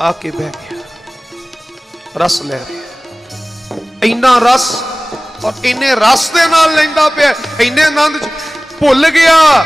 ਆ ਕੇ ਬਹਿ ਗਿਆ। ਰਸ ਲੈ ਰਿਹਾ। ਇੰਨਾ ਰਸ ਔਰ ਇੰਨੇ ਰਸ ਦੇ ਨਾਲ ਲੈਂਦਾ ਪਿਆ। ਇੰਨੇ ਆਨੰਦ ਚ ਭੁੱਲ ਗਿਆ।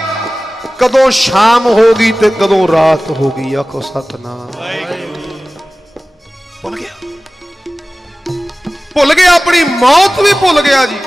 ਕਦੋਂ ਸ਼ਾਮ ਹੋ ਗਈ ਤੇ ਕਦੋਂ ਰਾਤ ਹੋ ਗਈ, ਆਖੋ ਸਤਨਾਮ। ਭੁੱਲ ਗਿਆ। ਭੁੱਲ ਗਿਆ, ਆਪਣੀ ਮੌਤ ਵੀ ਭੁੱਲ ਗਿਆ ਜੀ।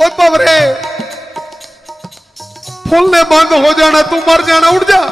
ਓਏ ਭਵਰੇ, ਫੁੱਲ ਨੇ ਬੰਦ ਹੋ ਜਾਣਾ, ਤੂੰ ਮਰ ਜਾਣਾ, ਉੱਡ ਜਾ।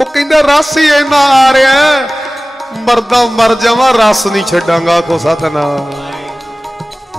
ਉਹ ਕਹਿੰਦਾ, ਰਸ ਹੀ ਇੰਨਾ ਆ ਰਿਹਾ ਮਰਦਾ ਮਰ ਜਾਵਾਂ, ਰਸ ਨਹੀਂ ਛੱਡਾਂਗਾ ਕੋ ਸਤਨਾਮ।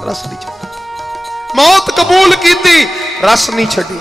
ਰਸ ਨਹੀਂ ਛੱਡ ਮੌਤ ਕਬੂਲ ਕੀਤੀ, ਰਸ ਨਹੀਂ ਛੱਡਿਆ।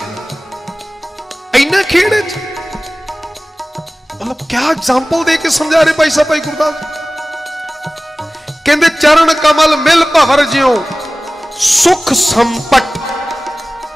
ਇੰਨਾ ਖੇੜੇ ਚ ਮਤਲਬ ਕਿਆ ਐਗਜ਼ਾਮਪਲ ਦੇ ਕੇ ਸਮਝਾ ਰਹੇ ਭਾਈ ਸਾਹਿਬ, ਭਾਈ ਗੁਰਦਾਸ ਕਹਿੰਦੇ, ਚਰਨ ਕਮਲ ਮਿਲ ਭਵਰ ਜਿਉ, ਸੁਖ ਸੰਪਟ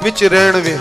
ਵਿੱਚ ਰਹਿਣ ਵੇ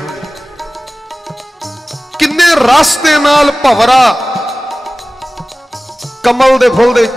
ਕਿੰਨੇ ਰਸ ਦੇ ਨਾਲ ਭਵਰਾ ਕਮਲ ਦੇ ਫੁੱਲ ਦੇ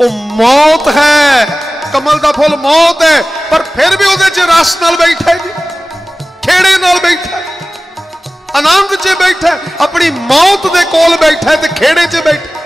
ਉਹ ਮੌਤ ਹੈ। ਕਮਲ ਦਾ ਫੁੱਲ ਮੌਤ ਹੈ, ਪਰ ਫਿਰ ਵੀ ਉਹਦੇ 'ਚ ਰਸ ਨਾਲ ਬੈਠਾ ਜੀ। ਖੇੜੇ ਨਾਲ ਬੈਠਾ ਆਨੰਦ 'ਚ ਬੈਠਾ ਆਪਣੀ ਮੌਤ ਦੇ ਕੋਲ ਬੈਠਾ ਤੇ ਖੇੜੇ 'ਚ ਬੈਠਾ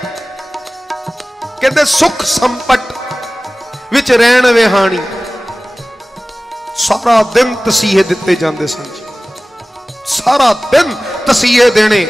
ਕਹਿੰਦੇ ਸੁਖ ਸੰਪਟ ਵਿੱਚ ਰਹਿਣ ਵਿਹਾਣੀ। ਸਾਰਾ ਦਿਨ ਤਸੀਹੇ ਦਿੱਤੇ ਜਾਂਦੇ ਸਨ ਸਾਰਾ ਦਿਨ ਤਸੀਹੇ ਦੇਣੇ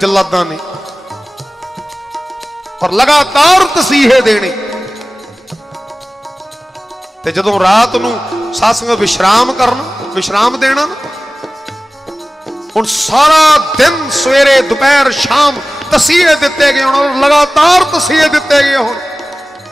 ਜਲਾਦਾਂ ਨੇ। ਔਰ ਲਗਾਤਾਰ ਤਸੀਹੇ ਦੇਣੇ। ਤੇ ਜਦੋਂ ਰਾਤ ਨੂੰ ਸਾਸੰਗ ਵਿਸ਼ਰਾਮ ਕਰਨ, ਵਿਸ਼ਰਾਮ ਦੇਣਾ, ਹੁਣ ਸਾਰਾ ਦਿਨ ਸਵੇਰੇ, ਦੁਪਹਿਰ, ਸ਼ਾਮ ਤਸੀਹੇ ਦਿੱਤੇ ਗਏ ਹੁਣ ਲਗਾਤਾਰ ਤਸੀਹੇ ਦਿੱਤੇ ਗਏ ਹੁਣ।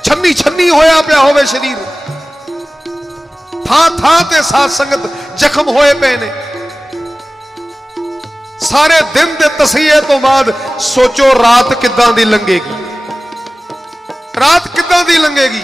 ਛੰਨੀ ਛੰਨੀ ਹੋਇਆ ਪਿਆ ਹੋਵੇ ਸਰੀਰ। ਥਾਂ ਥਾਂ ਤੇ ਸਾਧ ਸੰਗਤ ਜ਼ਖਮ ਹੋਏ ਪਏ ਨੇ। ਸਾਰੇ ਦਿਨ ਦੇ ਤਸੀਹੇ ਤੋਂ ਬਾਅਦ ਸੋਚੋ ਰਾਤ ਕਿੱਦਾਂ ਦੀ ਲੰਘੇਗੀ। ਰਾਤ ਕਿੱਦਾਂ ਦੀ ਲੰਘੇਗੀ?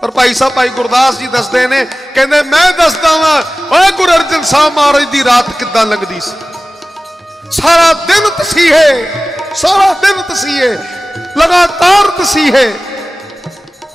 ਪਰ ਭਾਈ ਸਾਹਿਬ, ਭਾਈ ਗੁਰਦਾਸ ਜੀ ਦੱਸਦੇ ਨੇ, ਕਹਿੰਦੇ ਮੈਂ ਦੱਸਦਾ ਵਾਂ ਓਏ ਗੁਰੂ ਅਰਜਨ ਸਾਹਿਬ ਮਹਾਰਾਜ ਦੀ ਰਾਤ ਕਿੱਦਾਂ ਲੰਘਦੀ ਸੀ। ਸਾਰਾ ਦਿਨ ਤਸੀਹੇ, ਸਾਰਾ ਦਿਨ ਤਸੀਹੇ, ਲਗਾਤਾਰ ਤਸੀਹੇ।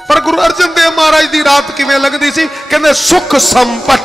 ਪਰ ਗੁਰੂ ਅਰਜਨ ਦੇਵ ਮਹਾਰਾਜ ਦੀ ਰਾਤ ਕਿਵੇਂ ਲੰਘਦੀ ਸੀ? ਕਹਿੰਦੇ ਸੁਖ ਸੰਪਟ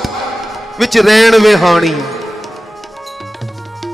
ਵਿੱਚ ਰਹਿਣ ਵਿਹਾਣੀ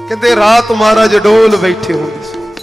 ਕਹਿੰਦੇ, ਰਾਤ ਮਹਾਰਾਜ ਡੋਲ ਬੈਠੇ ਹੁੰਦੇ ਸੀ।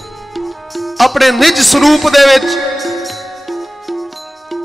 ਆਪਣੇ ਨਿਜ ਸਰੂਪ ਦੇ ਵਿੱਚ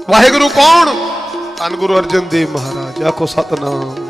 ਵਾਹਿਗੁਰੂ ਕੌਣ? ਧੰਨ ਗੁਰੂ ਅਰਜਨ ਦੇਵ ਮਹਾਰਾਜ, ਆਖੋ ਸਤਨਾਮ।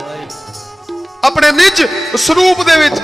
ਆਪਣੇ ਨਿਜ ਸਰੂਪ ਦੇ ਵਿੱਚ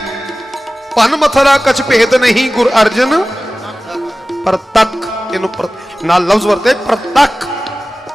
ਭਨ ਮਥਰਾ ਕਛ ਭੇਦ ਨਹੀਂ ਗੁਰ ਅਰਜਨ ਪ੍ਰਤੱਖ ਇਹਨੂੰ ਪ੍ਰ- ਨਾਲ ਲਫ਼ਜ਼ ਵਰਤੇ ਪ੍ਰਤੱਖ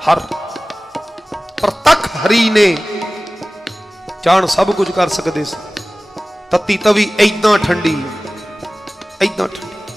ਹਰ ਪ੍ਰਤੱਖ ਹਰੀ ਨੇ, ਜਾਣ ਸਭ ਕੁਝ ਕਰ ਸਕਦੇ ਸੀ। ਤਤੀ ਤਵੀ ਐਦਾਂ ਠੰਡੀ। ਐਦਾਂ ਠੰਡੀ।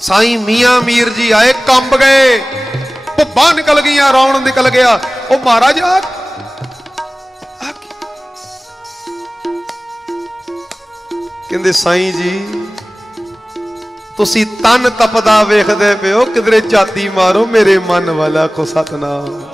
ਸਾਈਂ ਮੀਆਂ ਮੀਰ ਜੀ ਆਏ ਕੰਬ ਗਏ। ਭੁੱਬਾਂ ਨਿਕਲ ਗਈਆਂ, ਰੌਣ ਨਿਕਲ ਗਿਆ। ਉਹ ਮਹਾਰਾਜ ਆ ਕਹਿੰਦੇ, ਸਾਈਂ ਜੀ, ਤੁਸੀਂ ਤਨ ਤਪਦਾ ਵੇਖਦੇ ਪਿਓ ਕਿਧਰੇ ਝਾਤੀ ਮਾਰੋ, ਮੇਰੇ ਮਨ ਵਾਲਾ ਕੋ ਸਤਨਾਮ।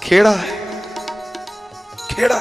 ਖੇੜਾ ਹੈ। ਖੇੜਾ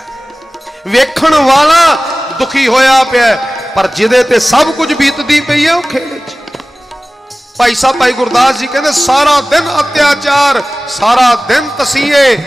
ਵੇਖਣ ਵਾਲਾ ਦੁਖੀ ਹੋਇਆ ਪਿਆ ਪਰ ਜਿਹਦੇ ਤੇ ਸਭ ਕੁਝ ਬੀਤਦੀ ਪਈ ਹੈ, ਉਹ ਖੇੜੇ 'ਚ। ਭਾਈ ਸਾਹਿਬ, ਭਾਈ ਗੁਰਦਾਸ ਜੀ ਕਹਿੰਦੇ, ਸਾਰਾ ਦਿਨ ਅਤਿਆਚਾਰ, ਸਾਰਾ ਦਿਨ ਤਸੀਹੇ,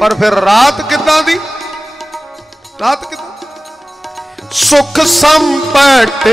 ਪਰ ਫਿਰ ਰਾਤ ਕਿੱਦਾਂ ਦੀ? ਰਾਤ ਕਿੱਦਾਂ ਸੁਖ ਸੰਪਟ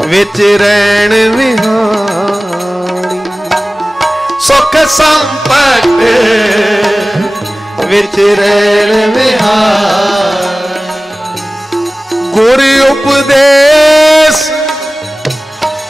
ਵਿੱਚ ਰਹਿਣ ਵਿਹਾਣੀ ਸੁਖ ਸੰਪਟ ਵਿੱਚ ਰਹਿਣ ਵਿਹਾਣੀ ਗੁਰ ਉਪਦੇਸ਼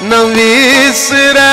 ਨ ਵਿਸਰੈ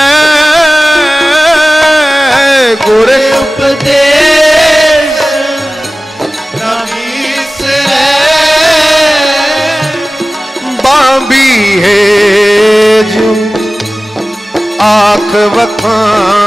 ਗੁਰ ਉਪਦੇਸ਼ ਨਾ ਵਿਸਰੈ ਬਾਂਬੀ ਹੈ ਜੂ ਆਖ ਵਖਾਣੀ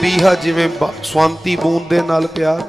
ਬਬੀਹਾ ਜਿਵੇਂ ਬ- ਸਵਾਂਤੀ ਬੂੰਦ ਦੇ ਨਾਲ ਪਿਆਰ।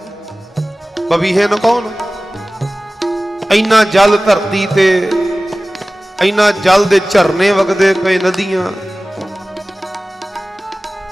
ਬਬੀਹੇ ਨੂੰ ਕੌਣ? ਇੰਨਾ ਜਲ ਧਰਤੀ ਤੇ ਇੰਨਾ ਜਲ ਦੇ ਝਰਨੇ ਵਗਦੇ ਪਏ ਨਦੀਆਂ।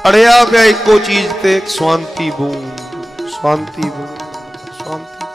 ਅੜਿਆ ਪਿਆ ਇੱਕੋ ਚੀਜ਼ ਤੇ ਇੱਕ ਸਵਾਂਤੀ ਬੂੰਦ ਸਵਾਂਤੀ ਬੂੰਦ ਸਵਾਂਤੀ।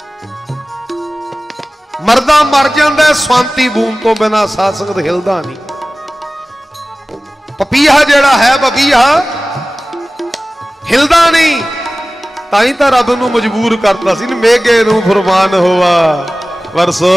ਮਰਦਾ ਮਰ ਜਾਂਦਾ ਹੈ, ਸਵਾਂਤੀ ਬੂਮ ਤੋਂ ਬਿਨਾ ਸਾਧ ਹਿਲਦਾ ਨਹੀਂ। ਪਪੀਹਾ ਜਿਹੜਾ ਹੈ ਬਬੀਹਾ ਹਿਲਦਾ ਨਹੀਂ, ਤਾਂ ਹੀ ਤਾਂ ਰੱਬ ਨੂੰ ਮਜਬੂਰ ਕਰਦਾ ਸੀ ਨਾ ਮੇਗੇ ਨੂੰ ਫਰਮਾਨ ਹੋਵਾ ਵਰਸੋ।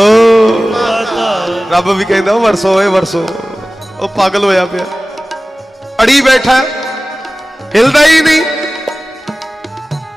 ਰੱਬ ਵੀ ਕਹਿੰਦਾ ਵਰਸੋ, ਓਏ ਵਰਸੋ। ਉਹ ਪਾਗਲ ਹੋਇਆ ਪਿਆ। ਅੜੀ ਬੈਠਾ, ਹਿਲਦਾ ਹੀ ਨਹੀਂ।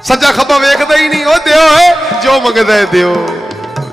ਸੱਜਾ ਖੱਬਾ ਵੇਖਦਾ ਹੀ ਨਹੀਂ। ਉਹ ਦਿਓ ਹੈ ਜੋ ਮੰਗਦਾ ਹੈ ਦਿਓ।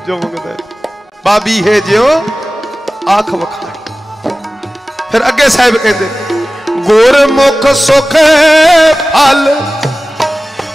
ਜੋ ਮੰਗਦਾ ਹੈ। ਬਾਬੀ, ਹੈ ਜਿਓ, ਆਖ ਵਖਾਈ ਫਿਰ ਅੱਗੇ ਸਾਹਿਬ ਕਹਿੰਦੇ ਗੁਰਮੁਖ ਸੁਖ ਫਲ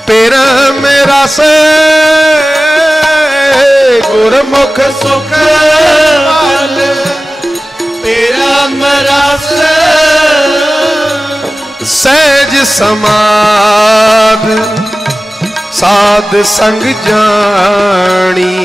ਤੇਰਾ ਮੇਰਾ ਸੇ ਗੁਰਮੁਖ ਸੁਖ ਫਲ ਤੇਰਾ ਮਰਸ ਸਹਿਜ ਸਮਾਦ, ਸਾਧ ਸੰਗ ਜਾਣੀ।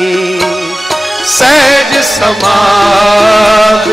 ਸਹਿਜ ਸਮਾਦ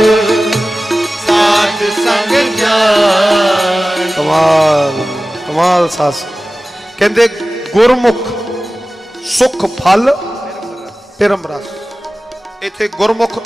ਕਮਾਲ ਸਾਸ। ਕਹਿੰਦੇ, ਗੁਰਮੁਖ ਸੁਖ ਫਲ, ਪਰਮ ਰਸ। ਇੱਥੇ ਗੁਰਮੁਖ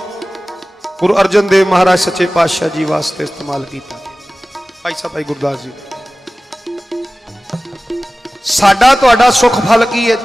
ਗੁਰੂ ਅਰਜਨ ਦੇਵ ਮਹਾਰਾਜ ਸੱਚੇ ਪਾਤਸ਼ਾਹ ਜੀ ਵਾਸਤੇ ਇਸਤੇਮਾਲ ਕੀਤਾ ਭਾਈ ਸਾਹਿਬ, ਭਾਈ ਗੁਰਦਾਸ ਜੀ। ਸਾਡਾ ਤੁਹਾਡਾ ਸੁਖ ਫਲ ਕੀ ਹੈ?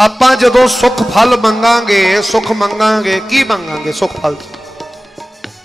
ਆਪਾਂ ਜਦੋਂ ਸੁਖ ਫਲ ਮੰਗਾਂਗੇ, ਸੁਖ ਮੰਗਾਂਗੇ, ਕੀ ਮੰਗਾਂਗੇ ਸੁਖ ਫਲ? ਚ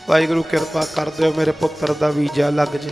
ਵਾਹਿਗੁਰੂ ਕਿਰਪਾ ਕਰ ਦਿਓ, ਮੇਰੇ ਪੁੱਤਰ ਦਾ ਵੀਜ਼ਾ ਲੱਗ ਜੇ।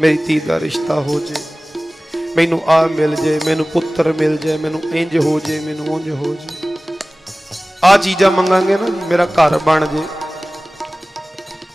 ਮੇਰੀ ਧੀ ਦਾ ਰਿਸ਼ਤਾ ਹੋ ਜੇ। ਮੈਨੂੰ ਆ ਮਿਲ ਜੇ, ਮੈਨੂੰ ਪੁੱਤਰ ਮਿਲ ਜੇ, ਮੈਨੂੰ ਇੰਜ ਹੋ ਜੇ, ਮੈਨੂੰ ਉਂਝ ਹੋ ਜੇ। ਆ ਚੀਜ਼ਾਂ ਮੰਗਾਂਗੇ ਨਾ, ਮੇਰਾ ਘਰ ਬਣ ਜੇ।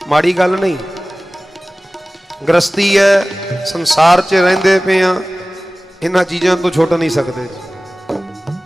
ਮਾੜੀ ਗੱਲ ਨਹੀਂ। ਗ੍ਰਸਤੀ ਹੈ, ਸੰਸਾਰ 'ਚ ਰਹਿੰਦੇ ਪਏ ਆ। ਇਹਨਾਂ ਚੀਜ਼ਾਂ ਤੋਂ ਛੁੱਟ ਨਹੀਂ ਸਕਦੇ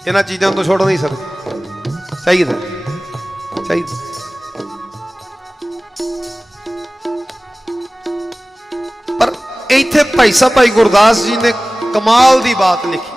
ਇਹਨਾਂ ਚੀਜ਼ਾਂ ਤੋਂ ਛੁੱਟ ਨਹੀਂ ਸਕਦੇ। ਚਾਹੀਦਾ ਚਾਹੀਦਾ ਇੱਥੇ ਭਾਈ ਸਾਹਿਬ, ਭਾਈ ਗੁਰਦਾਸ ਜੀ ਨੇ ਕਮਾਲ ਦੀ ਬਾਤ ਲਿਖੀ।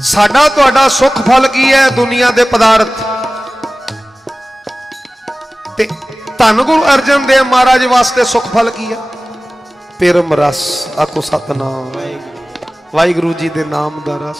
ਸਾਡਾ ਤੁਹਾਡਾ ਸੁੱਖ ਫਲ ਕੀ ਹੈ ਦੁਨੀਆ ਦੇ ਪਦਾਰਥ? ਤੇ ਧੰਨ ਗੁਰੂ ਅਰਜਨ ਦੇਵ ਮਹਾਰਾਜ ਵਾਸਤੇ ਸੁੱਖ ਫਲ ਕੀ ਹੈ? ਪਰਮ ਰਸ ਆਕੋ ਸਤਨਾਮ। ਵਾਹਿਗੁਰੂ ਜੀ ਦੇ ਨਾਮ ਦਾ ਰਸ।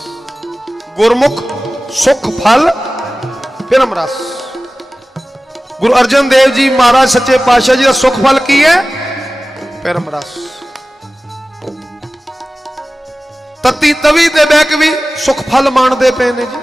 ਗੁਰਮੁਖ ਸੁੱਖ ਫਲ, ਪਰਮ ਰਸ। ਗੁਰੂ ਅਰਜਨ ਦੇਵ ਜੀ ਮਹਾਰਾਜ, ਸੱਚੇ ਪਾਤਸ਼ਾਹ ਜੀ ਦਾ ਸੁੱਖ ਫਲ ਕੀ ਹੈ? ਪਰਮ ਰਸ। ਤਤੀ ਤਵੀ ਤੇ ਬਹਿ ਕੇ ਵੀ ਸੁਖ ਫਲ ਮਾਣਦੇ ਪਏ ਨੇ ਜੀ।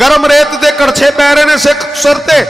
ਗਰਮ ਰੇਤ ਦੇ ਕੜਛੇ ਪੈ ਰਹੇ ਨੇ ਸਿੱਖ ਸਿਰ ਤੇ।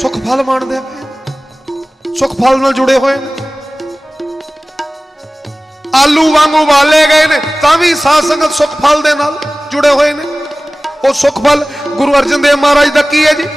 ਸੁਖ ਫਲ ਮਾਣਦੇ ਪਏ ਨੇ। ਫਲ ਨਾਲ ਜੁੜੇ ਹੋਏ ਨੇ। ਆਲੂ ਵਾਂਗੂ ਵਾਲੇ ਗਏ ਨੇ, ਤਾਂ ਵੀ ਸਾਧ ਸੰਗਤ ਸੁੱਖ ਫਲ ਦੇ ਨਾਲ ਜੁੜੇ ਹੋਏ ਨੇ। ਉਹ ਸੁੱਖ ਫਲ ਗੁਰੂ ਅਰਜਨ ਦੇਵ ਮਹਾਰਾਜ ਦਾ ਕੀ ਹੈ ਜੀ?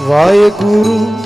ਵਾਹਿਗੁਰੂ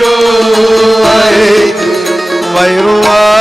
غير الله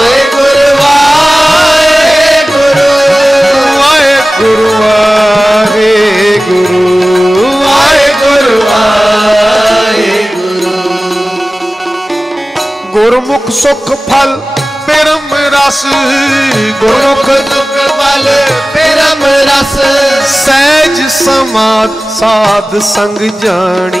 ਸਾਧ ਸੰਗ ਜਾਣੀ।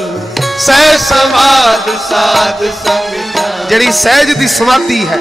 ਸਹਿਜ ਸਮਾਦ ਸਾਧ ਸੰਗ ਜਾਣ। ਜਿਹੜੀ ਸਹਿਜ ਦੀ ਸਮਾਧੀ ਹੈ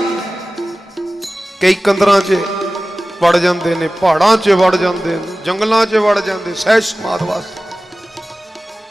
ਕਈ ਕੰਦਰਾਂ 'ਚ ਵੜ ਜਾਂਦੇ ਨੇ ਪਹਾੜਾਂ 'ਚ ਵੜ ਜਾਂਦੇ ਨੇ ਜੰਗਲਾਂ 'ਚ ਵੜ ਜਾਂਦੇ ਸਹਿਜ ਸਮਾਧ ਵਾਸਤੇ।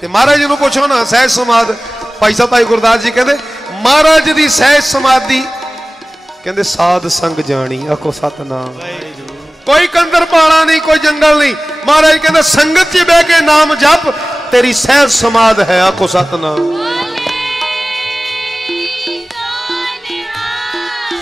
ਤੇ ਮਹਾਰਾਜ ਨੂੰ ਪੁੱਛੋ ਨਾ ਸਹਿਜ ਸਮਾਧ ਭਾਈ ਸਾਹਿਬ ਭਾਈ ਗੁਰਦਾਸ ਜੀ ਕਹਿੰਦੇ ਮਹਾਰਾਜ ਦੀ ਸਹਿਜ ਸਮਾਧੀ ਕਹਿੰਦੇ ਸਾਧ ਸੰਗ ਜਾਣੀ ਆਖੋ ਸਤਨਾਮ। ਕੋਈ ਕੰਦਰ ਪਾਣਾ ਨਹੀਂ, ਕੋਈ ਜੰਗਲ ਨਹੀਂ। ਮਹਾਰਾਜ ਕਹਿੰਦਾ, ਸੰਗਤ 'ਚ ਬਹਿ ਕੇ ਨਾਮ ਜਪ, ਤੇਰੀ ਸਹਿਜ ਸਮਾਧ ਹੈ, ਆਖੋ ਸਤਨਾਮ।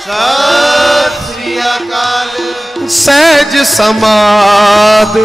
ਸਤਿ ਸ੍ਰੀ ਅਕਾਲ ਸਹਿਜ ਸਮਾਦ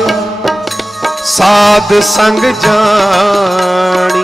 ਸਾਧ ਸੰਗ ਜਾਣੀ।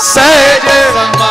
ਸਹਿਜ ਸਤ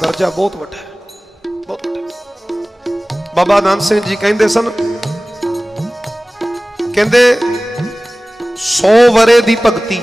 ਦਰਜਾ ਬਹੁਤ ਵੱਡਾ ਹੈ। ਬਹੁਤ ਵੱਡਾ ਬਾਬਾ ਆਨੰਦ ਸਿੰਘ ਜੀ ਕਹਿੰਦੇ ਸਨ, ਕਹਿੰਦੇ 100 ਵਰੇ ਦੀ ਭਗਤੀ,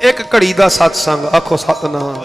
ਇੱਕ ਘੜੀ ਦਾ ਸਤਸੰਗ, ਆਖੋ ਸਤਨਾਮ।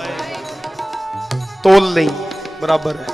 ਤੋਲ ਨਹੀਂ ਬਰਾਬਰ ਹੈ।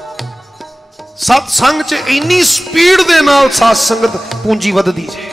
ਸਤਸੰਗ 'ਚ ਇੰਨੀ ਸਪੀਡ ਦੇ ਨਾਲ ਸਾਧ ਸੰਗਤ ਪੂੰਜੀ ਵੱਧਦੀ ਜੇ।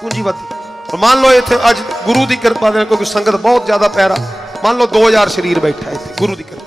ਪੂੰਜੀ ਵੱਧਦੀ। ਮੰਨ ਲਓ ਇੱਥੇ ਅੱਜ ਗੁਰੂ ਦੀ ਕਿਰਪਾ ਦੇ ਨਾਲ ਕਿਉਂਕਿ ਸੰਗਤ ਬਹੁਤ ਜ਼ਿਆਦਾ ਪੈਰਾ। ਮੰਨ ਲਓ 2000 ਸਰੀਰ ਬੈਠਾ ਇੱਥੇ, ਗੁਰੂ ਦੀ ਕਿਰਪਾ।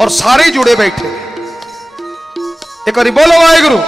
ਔਰ ਸਾਰੇ ਜੁੜੇ ਬੈਠੇ। ਇੱਕ ਵਾਰੀ ਬੋਲੋ ਵਾਹਿਗੁਰੂ।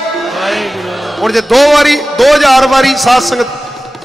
ਹੁਣ ਜੇ ਦੋ ਵਾਰੀ 2000 ਵਾਰੀ ਸਾਧ ਸੰਗਤ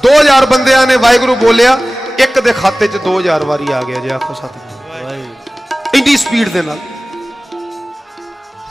2000 ਬੰਦਿਆਂ ਨੇ ਵਾਹਿਗੁਰੂ ਬੋਲਿਆ, ਇੱਕ ਦੇ ਖਾਤੇ 'ਚ 2000 ਵਾਰੀ ਆ ਗਿਆ ਜੇ ਆਖੋ ਸਤਿ ਇੰਨੀ ਸਪੀਡ ਦੇ ਨਾਲ।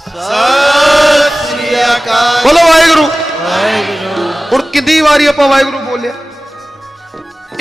ਸਤਿ ਸ੍ਰੀ ਅਕਾਲ ਬੋਲੋ ਵਾਹਿਗੁਰੂ। ਵਾਹਿਗੁਰੂ ਹੁਣ ਕਿੰਨੀ ਵਾਰੀ ਆਪਾਂ ਵਾਹਿਗੁਰੂ ਬੋਲਿਆ?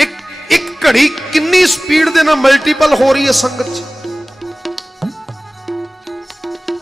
ਇੱਕ ਇੱਕ ਘੜੀ ਕਿੰਨੀ ਸਪੀਡ ਦੇ ਨਾਲ ਮਲਟੀਪਲ ਹੋ ਰਹੀ ਹੈ ਸੰਗਤ 'ਚ।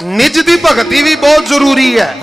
ਨਿਜ ਦੀ ਭਗਤੀ ਵੀ ਬਹੁਤ ਜ਼ਰੂਰੀ ਹੈ।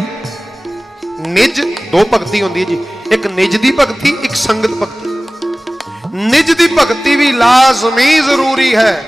ਨਿਜ, ਦੋ ਭਗਤੀ ਹੁੰਦੀ ਹੈ ਜੀ। ਇੱਕ ਨਿਜ ਦੀ ਭਗਤੀ, ਇੱਕ ਸੰਗਤ ਭਗਤੀ। ਨਿਜ ਦੀ ਭਗਤੀ ਵੀ ਲਾਜ਼ਮੀ ਜ਼ਰੂਰੀ ਹੈ।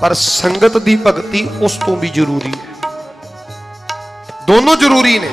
ਪਰ ਸੰਗਤ ਦੀ ਭਗਤੀ ਉਸ ਤੋਂ ਵੀ ਜ਼ਰੂਰੀ ਹੈ। ਦੋਨੋਂ ਜ਼ਰੂਰੀ ਨੇ।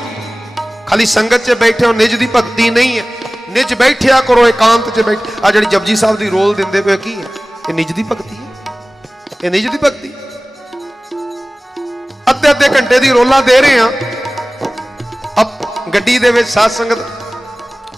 ਖਾਲੀ ਸੰਗਤ 'ਚ ਬੈਠੇ ਹੋ, ਨਿਜ ਦੀ ਭਗਤੀ ਨਹੀਂ ਹੈ। ਨਿਜ ਬੈਠਿਆ ਕਰੋ, ਇਕਾਂਤ 'ਚ ਬੈਠ। ਆ ਜਿਹੜੀ ਜਪਜੀ ਸਾਹਿਬ ਦੀ ਰੋਲ ਦਿੰਦੇ ਪਏ ਕੀ ਹੈ? ਇਹ ਨਿਜ ਦੀ ਭਗਤੀ ਹੈ। ਇਹ ਨਿਜ ਦੀ ਭਗਤੀ ਅੱਧੇ ਅੱਧੇ ਘੰਟੇ ਦੀ ਰੋਲਾਂ ਦੇ ਰਹੇ ਆ ਅਬ ਗੱਡੀ ਦੇ ਵਿੱਚ ਸਾਧ ਸੰਗਤ,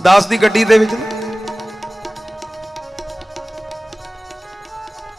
ਦਾਸ ਦੀ ਗੱਡੀ ਦੇ ਵਿੱਚ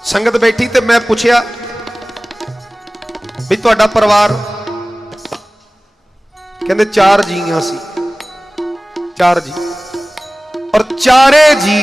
ਸੰਗਤ ਬੈਠੀ ਤੇ ਮੈਂ ਪੁੱਛਿਆ ਵੀ ਤੁਹਾਡਾ ਪਰਿਵਾਰ ਕਹਿੰਦੇ ਚਾਰ ਜੀਆਂ ਸੀ। ਚਾਰ ਜੀ। ਔਰ ਚਾਰੇ ਜੀ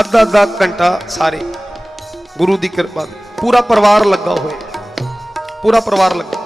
ਅੱਧਾ ਅੱਧਾ ਘੰਟਾ ਸਾਰੇ। ਗੁਰੂ ਦੀ ਕਿਰਪਾ ਪੂਰਾ ਪਰਿਵਾਰ ਲੱਗਾ ਹੋਇਆ। ਪੂਰਾ ਪਰਿਵਾਰ ਲੱਗਾ।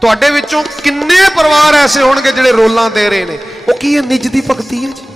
ਤੁਹਾਡੇ ਵਿੱਚੋਂ ਕਿੰਨੇ ਪਰਿਵਾਰ ਐਸੇ ਹੋਣਗੇ ਜਿਹੜੇ ਰੋਲਾਂ ਦੇ ਰਹੇ ਨੇ? ਉਹ ਕੀ ਹੈ? ਨਿੱਜ ਦੀ ਭਗਤੀ ਹੈ ਜੀ।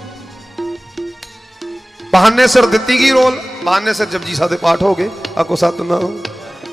ਬਹਾਨੇ ਸਿਰ ਦਿੱਤੀ ਗਈ ਰੋਲ, ਬਹਾਨੇ ਸਿਰ ਜਪਜੀ ਸਾਹਿਬ ਦੇ ਪਾਠ ਹੋ ਗਏ ਆਕੋ ਸਤਨਾਮ।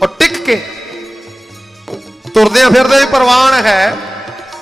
ਔਰ ਟਿਕ ਕੇ ਤੁਰਦੇ ਫਿਰਦੇ ਵੀ ਪ੍ਰਵਾਨ ਹੈ।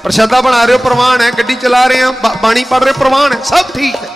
ਪ੍ਰਸ਼ਾਦਾ ਬਣਾ ਰਹੇ ਹੋ, ਪ੍ਰਵਾਨ ਹੈ। ਗੱਡੀ ਚਲਾ ਰਹੇ ਆ ਬਾਣੀ ਪੜ ਰਹੇ ਪ੍ਰਵਾਨ ਹੈ। ਸਭ ਠੀਕ ਹੈ।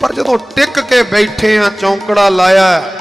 ਪਰ ਜਦੋਂ ਟਿਕ ਕੇ ਬੈਠੇ ਆ ਚੌਂਕੜਾ ਲਾਇਆ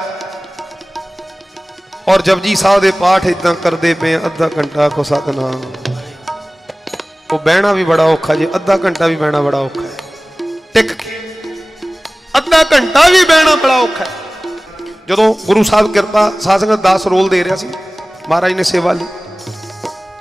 ਔਰ ਜਪਜੀ ਸਾਹਿਬ ਦੇ ਪਾਠ ਇਦਾਂ ਕਰਦੇ ਪਏ ਅੱਧਾ ਘੰਟਾ ਕੋ ਸਤਨਾਮ। ਉਹ ਬਹਿਣਾ ਵੀ ਬੜਾ ਔਖਾ ਜੀ, ਅੱਧਾ ਘੰਟਾ ਵੀ ਬਹਿਣਾ ਬੜਾ ਔਖਾ ਹੈ। ਟਿਕ ਕੇ। ਅੱਧਾ ਘੰਟਾ ਵੀ ਬਹਿਣਾ ਬੜਾ ਔਖਾ ਹੈ। ਜਦੋਂ ਗੁਰੂ ਸਾਹਿਬ ਕਿਰਪਾ ਸਾਧ ਸੰਗਤ 10 ਰੋਲ ਦੇ ਰਿਹਾ ਸੀ, ਮਹਾਰਾਜ ਨੇ ਸੇਵਾ ਲਈ।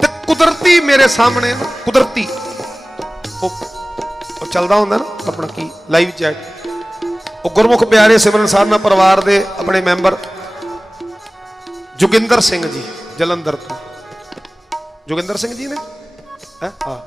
ਤੇ ਕੁਦਰਤੀ ਮੇਰੇ ਸਾਹਮਣੇ, ਕੁਦਰਤੀ। ਉਹ ਉਹ ਚੱਲਦਾ ਹੁੰਦਾ ਨਾ, ਆਪਣਾ ਕੀ ਲਾਈਵ ਚੈਟ ਉਹ ਗੁਰਮੁਖ ਪਿਆਰੇ ਸਿਮਰਨ ਸਾਧਨਾ ਪਰਿਵਾਰ ਦੇ ਆਪਣੇ ਮੈਂਬਰ ਜੋਗਿੰਦਰ ਸਿੰਘ ਜੀ, ਜਲੰਧਰ ਤੋਂ। ਜੋਗਿੰਦਰ ਸਿੰਘ ਜੀ ਨੇ? ਹਾਂ?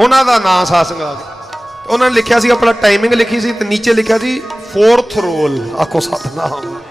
ਉਹਨਾਂ ਦਾ ਨਾਮ ਸਾਧ ਉਹਨਾਂ ਨੇ ਲਿਖਿਆ ਸੀ, ਆਪਣਾ ਟਾਈਮਿੰਗ ਲਿਖੀ ਸੀ ਤੇ ਨੀਚੇ ਲਿਖਿਆ ਸੀ ਫੋਰਥ ਰੋਲ ਆਖੋ ਸਤਨਾਮ।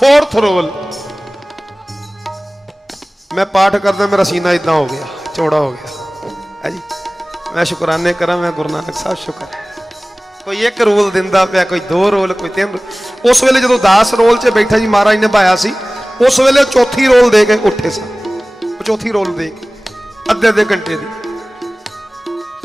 ਫੋਰਥ ਰੋਲ ਮੈਂ ਪਾਠ ਕਰਦਾ, ਮੇਰਾ ਸੀਨਾ ਇਦਾਂ ਹੋ ਗਿਆ, ਚੌੜਾ ਹੋ ਗਿਆ। ਹੈ ਜੀ? ਮੈਂ ਸ਼ੁਕਰਾਨੇ ਕਰਾਂ, ਮੈਂ ਗੁਰੂ ਨਾਨਕ ਸਾਹਿਬ ਸ਼ੁਕਰ ਕੋਈ ਇੱਕ ਰੋਲ ਦਿੰਦਾ ਪਿਆ, ਕੋਈ ਦੋ ਰੋਲ, ਕੋਈ ਤਿੰਨ ਰੋਲ। ਉਸ ਵੇਲੇ ਜਦੋਂ 10 ਰੋਲ 'ਚ ਬੈਠਾ ਜੀ, ਮਹਾਰਾਜ ਨੇ ਭਾਇਆ ਸੀ ਉਸ ਵੇਲੇ ਚੌਥੀ ਰੋਲ ਦੇ ਕੇ ਉੱਠੇ ਸਨ ਚੌਥੀ ਰੋਲ ਦੇ ਕੇ, ਅੱਧੇ ਅੱਧੇ ਘੰਟੇ ਦੀ।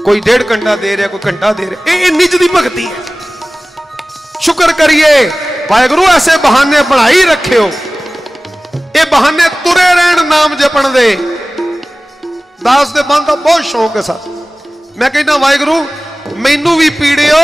ਕੋਈ ਡੇਢ ਘੰਟਾ ਦੇ ਰਿਹਾ, ਕੋਈ ਘੰਟਾ ਦੇ ਰਿਹਾ। ਇਹ ਇਹ ਦੀ ਭਗਤੀ ਹੈ। ਸ਼ੁਕਰ ਕਰੀਏ, ਵਾਹਿਗੁਰੂ ਐਸੇ ਬਹਾਨੇ ਬਣਾਈ ਰੱਖਿਓ। ਇਹ ਬਹਾਨੇ ਤੁਰੇ ਰਹਿਣ ਨਾਮ ਜਪਣ ਦੇ। ਦਾਸ ਦੇ ਮਨ ਦਾ ਬਹੁਤ ਸ਼ੌਂਕ ਹੈ ਸਾ ਮੈਂ ਕਹਿੰਦਾ, ਵਾਹਿਗੁਰੂ, ਮੈਨੂੰ ਵੀ ਪੀੜਿਓ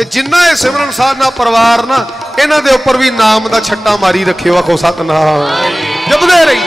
ਤੇ ਜਿੰਨਾ ਇਹ ਸਿਮਰਨ ਸਾਧਨਾ ਪਰਿਵਾਰ ਨਾ ਇਹਨਾਂ ਦੇ ਉੱਪਰ ਵੀ ਨਾਮ ਦਾ ਛੱਟਾ ਮਾਰੀ ਰੱਖਿਓ, ਆਖੋ ਸਤਨਾਮ। ਜਪਦੇ ਰਹੀ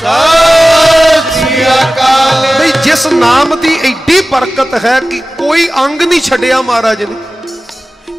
ਸਤਿ ਅਕਾਲ ਬਈ, ਜਿਸ ਨਾਮ ਦੀ ਐਡੀ ਬਰਕਤ ਹੈ ਕਿ ਕੋਈ ਅੰਗ ਨਹੀਂ ਛੱਡਿਆ ਮਹਾਰਾਜ ਨੇ।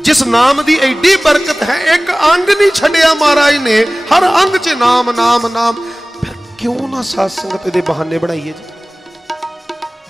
ਜਿਸ ਨਾਮ ਦੀ ਐਡੀ ਬਰਕਤ ਹੈ, ਇੱਕ ਅੰਗ ਨਹੀਂ ਛੱਡਿਆ ਮਹਾਰਾਜ ਨੇ। ਹਰ ਅੰਗ 'ਚ ਨਾਮ ਨਾਮ ਨਾਮ। ਫਿਰ ਕਿਉਂ ਨਾ ਸਾਧ ਸੰਗਤ ਦੇ ਬਹਾਨੇ ਬਣਾਈਏ ਜੀ?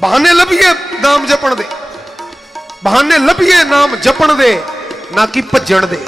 ਬਹਾਨੇ ਲੱਭੀਏ ਨਾਮ ਜਪਣ ਦੇ। ਬਹਾਨੇ ਲੱਭੀਏ ਨਾਮ ਜਪਣ ਦੇ, ਨਾ ਕਿ ਭੱਜਣ ਦੇ।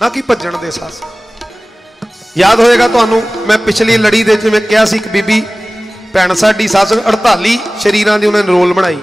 ਨਾ ਕਿ ਭੱਜਣ ਦੇ ਸਾਧ ਯਾਦ ਹੋਏਗਾ ਤੁਹਾਨੂੰ, ਮੈਂ ਪਿਛਲੀ ਲੜੀ ਦੇ ਜਿਵੇਂ ਕਿਹਾ ਸੀ ਇੱਕ ਬੀਬੀ, ਭੈਣ ਸਾਡੀ ਸੱਸ 48 ਸ਼ਰੀਰਾਂ ਦੀ ਉਹਨੇ ਰੋਲ ਬਣਾਈ।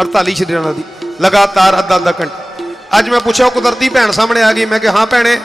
48 ਸ਼ਰੀਰਾਂ ਦੀ, ਲਗਾਤਾਰ ਅੱਧਾ ਅੱਧਾ ਘੰਟਾ। ਅੱਜ ਮੈਂ ਪੁੱਛਿਆ ਕੁਦਰਤੀ ਭੈਣ ਸਾਹਮਣੇ ਆ ਗਈ, ਮੈਂ ਕਿਹਾ, ਹਾਂ ਭੈਣੇ,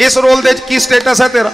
ਇਸ ਰੋਲ ਦੇ ਵਿੱਚ ਕੀ ਸਟੇਟਸ ਹੈ ਤੇਰਾ?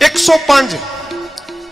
105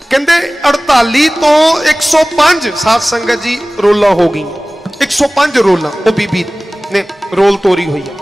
ਕਹਿੰਦੇ 48 ਤੋਂ 105 ਸਾਧ ਸੰਗਤ ਜੀ ਰੋਲਾਂ ਹੋ ਗਈਆਂ। 105 ਰੋਲਾਂ, ਉਹ ਬੀਬੀ ਨੇ ਰੋਲ ਤੋਰੀ ਹੋਈ ਹੈ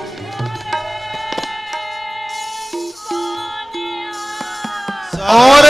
ਔਰ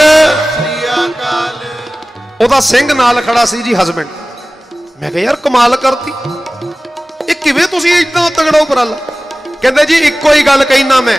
ਉਹਦਾ ਸਿੰਘ ਨਾਲ ਖੜਾ ਸੀ ਜੀ ਹਸਬੰਡ ਮੈਂ ਕਿਹਾ, ਯਾਰ, ਕਮਾਲ ਕਰਤੀ। ਇਹ ਕਿਵੇਂ ਤੁਸੀਂ ਇਦਾਂ ਤਗੜਾ ਉਪਰਾਲਾ? ਕਹਿੰਦੇ ਜੀ, ਇੱਕੋ ਹੀ ਗੱਲ ਕਹਿਣਾ ਮੈਂ।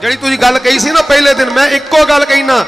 ਜਿਹੜੀ ਤੁਸੀਂ ਗੱਲ ਕਹੀ ਸੀ ਨਾ, ਪਹਿਲੇ ਦਿਨ ਮੈਂ ਇੱਕੋ ਗੱਲ ਕਹਿਣਾ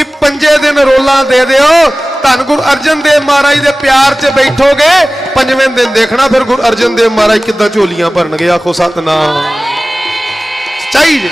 ਕਿ ਪੰਜੇ ਦਿਨ ਰੋਲਾਂ ਦੇ ਦਿਓ ਧੰਨ ਗੁਰੂ ਅਰਜਨ ਦੇਵ ਮਹਾਰਾਜ ਦੇ ਪਿਆਰ 'ਚ ਬੈਠੋਗੇ ਪੰਜਵੇਂ ਦਿਨ ਦੇਖਣਾ ਫਿਰ ਗੁਰੂ ਅਰਜਨ ਦੇਵ ਮਹਾਰਾਜ ਕਿੱਦਾਂ ਝੋਲੀਆਂ ਭਰਨਗੇ ਆਖੋ ਸਤਨਾਮ। ਚਾਹੀਏ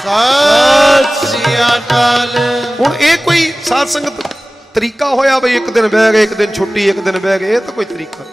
ਸਤਿ ਸ੍ਰੀ ਅਕਾਲ। ਹੁਣ ਇਹ ਕੋਈ ਸਾਧ ਸੰਗਤ ਤਰੀਕਾ ਹੋਇਆ ਬਈ ਇੱਕ ਦਿਨ ਬਹਿ ਗਏ ਇੱਕ ਦਿਨ ਛੁੱਟੀ ਇੱਕ ਦਿਨ ਬਹਿ ਗਏ ਇਹ ਤਾਂ ਕੋਈ ਤਰੀਕਾ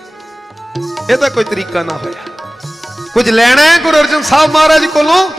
ਇਹ ਤਾਂ ਕੋਈ ਤਰੀਕਾ ਨਾ ਹੋਇਆ। ਕੁਝ ਲੈਣਾ ਹੈ ਗੁਰੂ ਅਰਜਨ ਸਾਹਿਬ ਮਹਾਰਾਜ ਕੋਲੋਂ?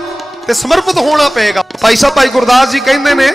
ਤੇ ਸਮਰਪਿਤ ਹੋਣਾ ਪਏਗਾ। ਭਾਈ ਸਾਹਿਬ, ਭਾਈ ਗੁਰਦਾਸ ਜੀ ਕਹਿੰਦੇ ਨੇ,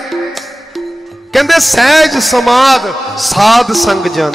ਕਹਿੰਦੇ, ਸਹਿਜ ਸਮਾਦ ਸਾਧ ਸੰਗ ਜਨ।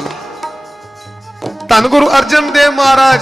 ਧੰਨ ਗੁਰੂ ਅਰਜਨ ਦੇਵ ਮਹਾਰਾਜ,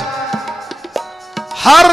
ਹਰ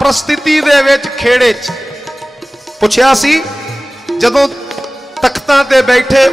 ਪ੍ਰਸਥਿਤੀ ਦੇ ਵਿੱਚ ਖੇੜੇ 'ਚ। ਪੁੱਛਿਆ ਸੀ, ਜਦੋਂ ਤਖਤਾਂ ਤੇ ਬੈਠੇ,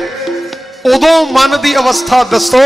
ਉਦੋਂ ਮਨ ਦੀ ਅਵਸਥਾ ਦੱਸੋ,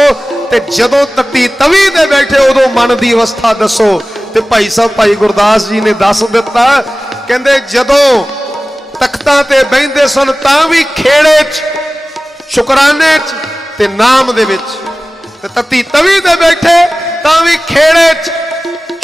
ਤੇ ਜਦੋਂ ਤੱਤੀ ਤਵੀ ਤੇ ਬੈਠੇ, ਉਦੋਂ ਮਨ ਦੀ ਅਵਸਥਾ ਦੱਸੋ। ਤੇ ਭਾਈ ਸਾਹਿਬ, ਭਾਈ ਗੁਰਦਾਸ ਜੀ ਨੇ ਦੱਸ ਦਿੱਤਾ ਕਹਿੰਦੇ ਜਦੋਂ ਤਖਤਾਂ ਤੇ ਬੈਠਦੇ ਸਨ ਤਾਂ ਵੀ ਖੇੜੇ 'ਚ ਸ਼ੁਕਰਾਨੇ 'ਚ ਤੇ ਨਾਮ ਦੇ ਵਿੱਚ। ਤੇ ਤੱਤੀ ਤਵੀ ਤੇ ਬੈਠੇ ਤਾਂ ਵੀ ਖੇੜੇ 'ਚ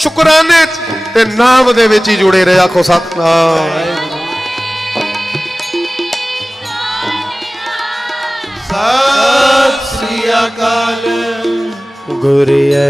ਸ਼ੁਕਰਾਨੇ 'ਚ ਤੇ ਨਾਮ ਦੇ ਵਿੱਚ ਹੀ ਜੁੜੇ ਰਹੇ। ਆਖੋ ਸਤਨਾਮ। ਸਤਿ ਸ੍ਰੀ ਅਕਾਲ। ਗੁਰ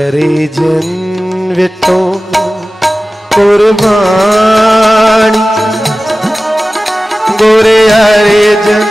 ਅਰਿਜਨ ਵਿਟੋ ਕੁਰਬਾਨੀ ਗੁਰ ਅਰਿਜਨ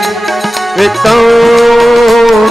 ਵਿਟੋ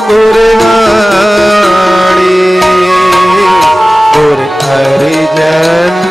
ਕੁਰਬਾਨੀ ਗੁਰ ਅਰਿਜਨ ਗੁਰ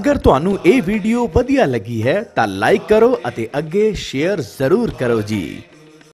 ਅਗਰ ਤੁਹਾਨੂੰ ਇਹ ਵੀਡੀਓ ਵਧੀਆ ਲੱਗੀ ਹੈ ਤਾਂ ਲਾਈਕ ਕਰੋ ਅਤੇ ਅੱਗੇ ਸ਼ੇਅਰ ਜ਼ਰੂਰ ਕਰੋ ਜੀ।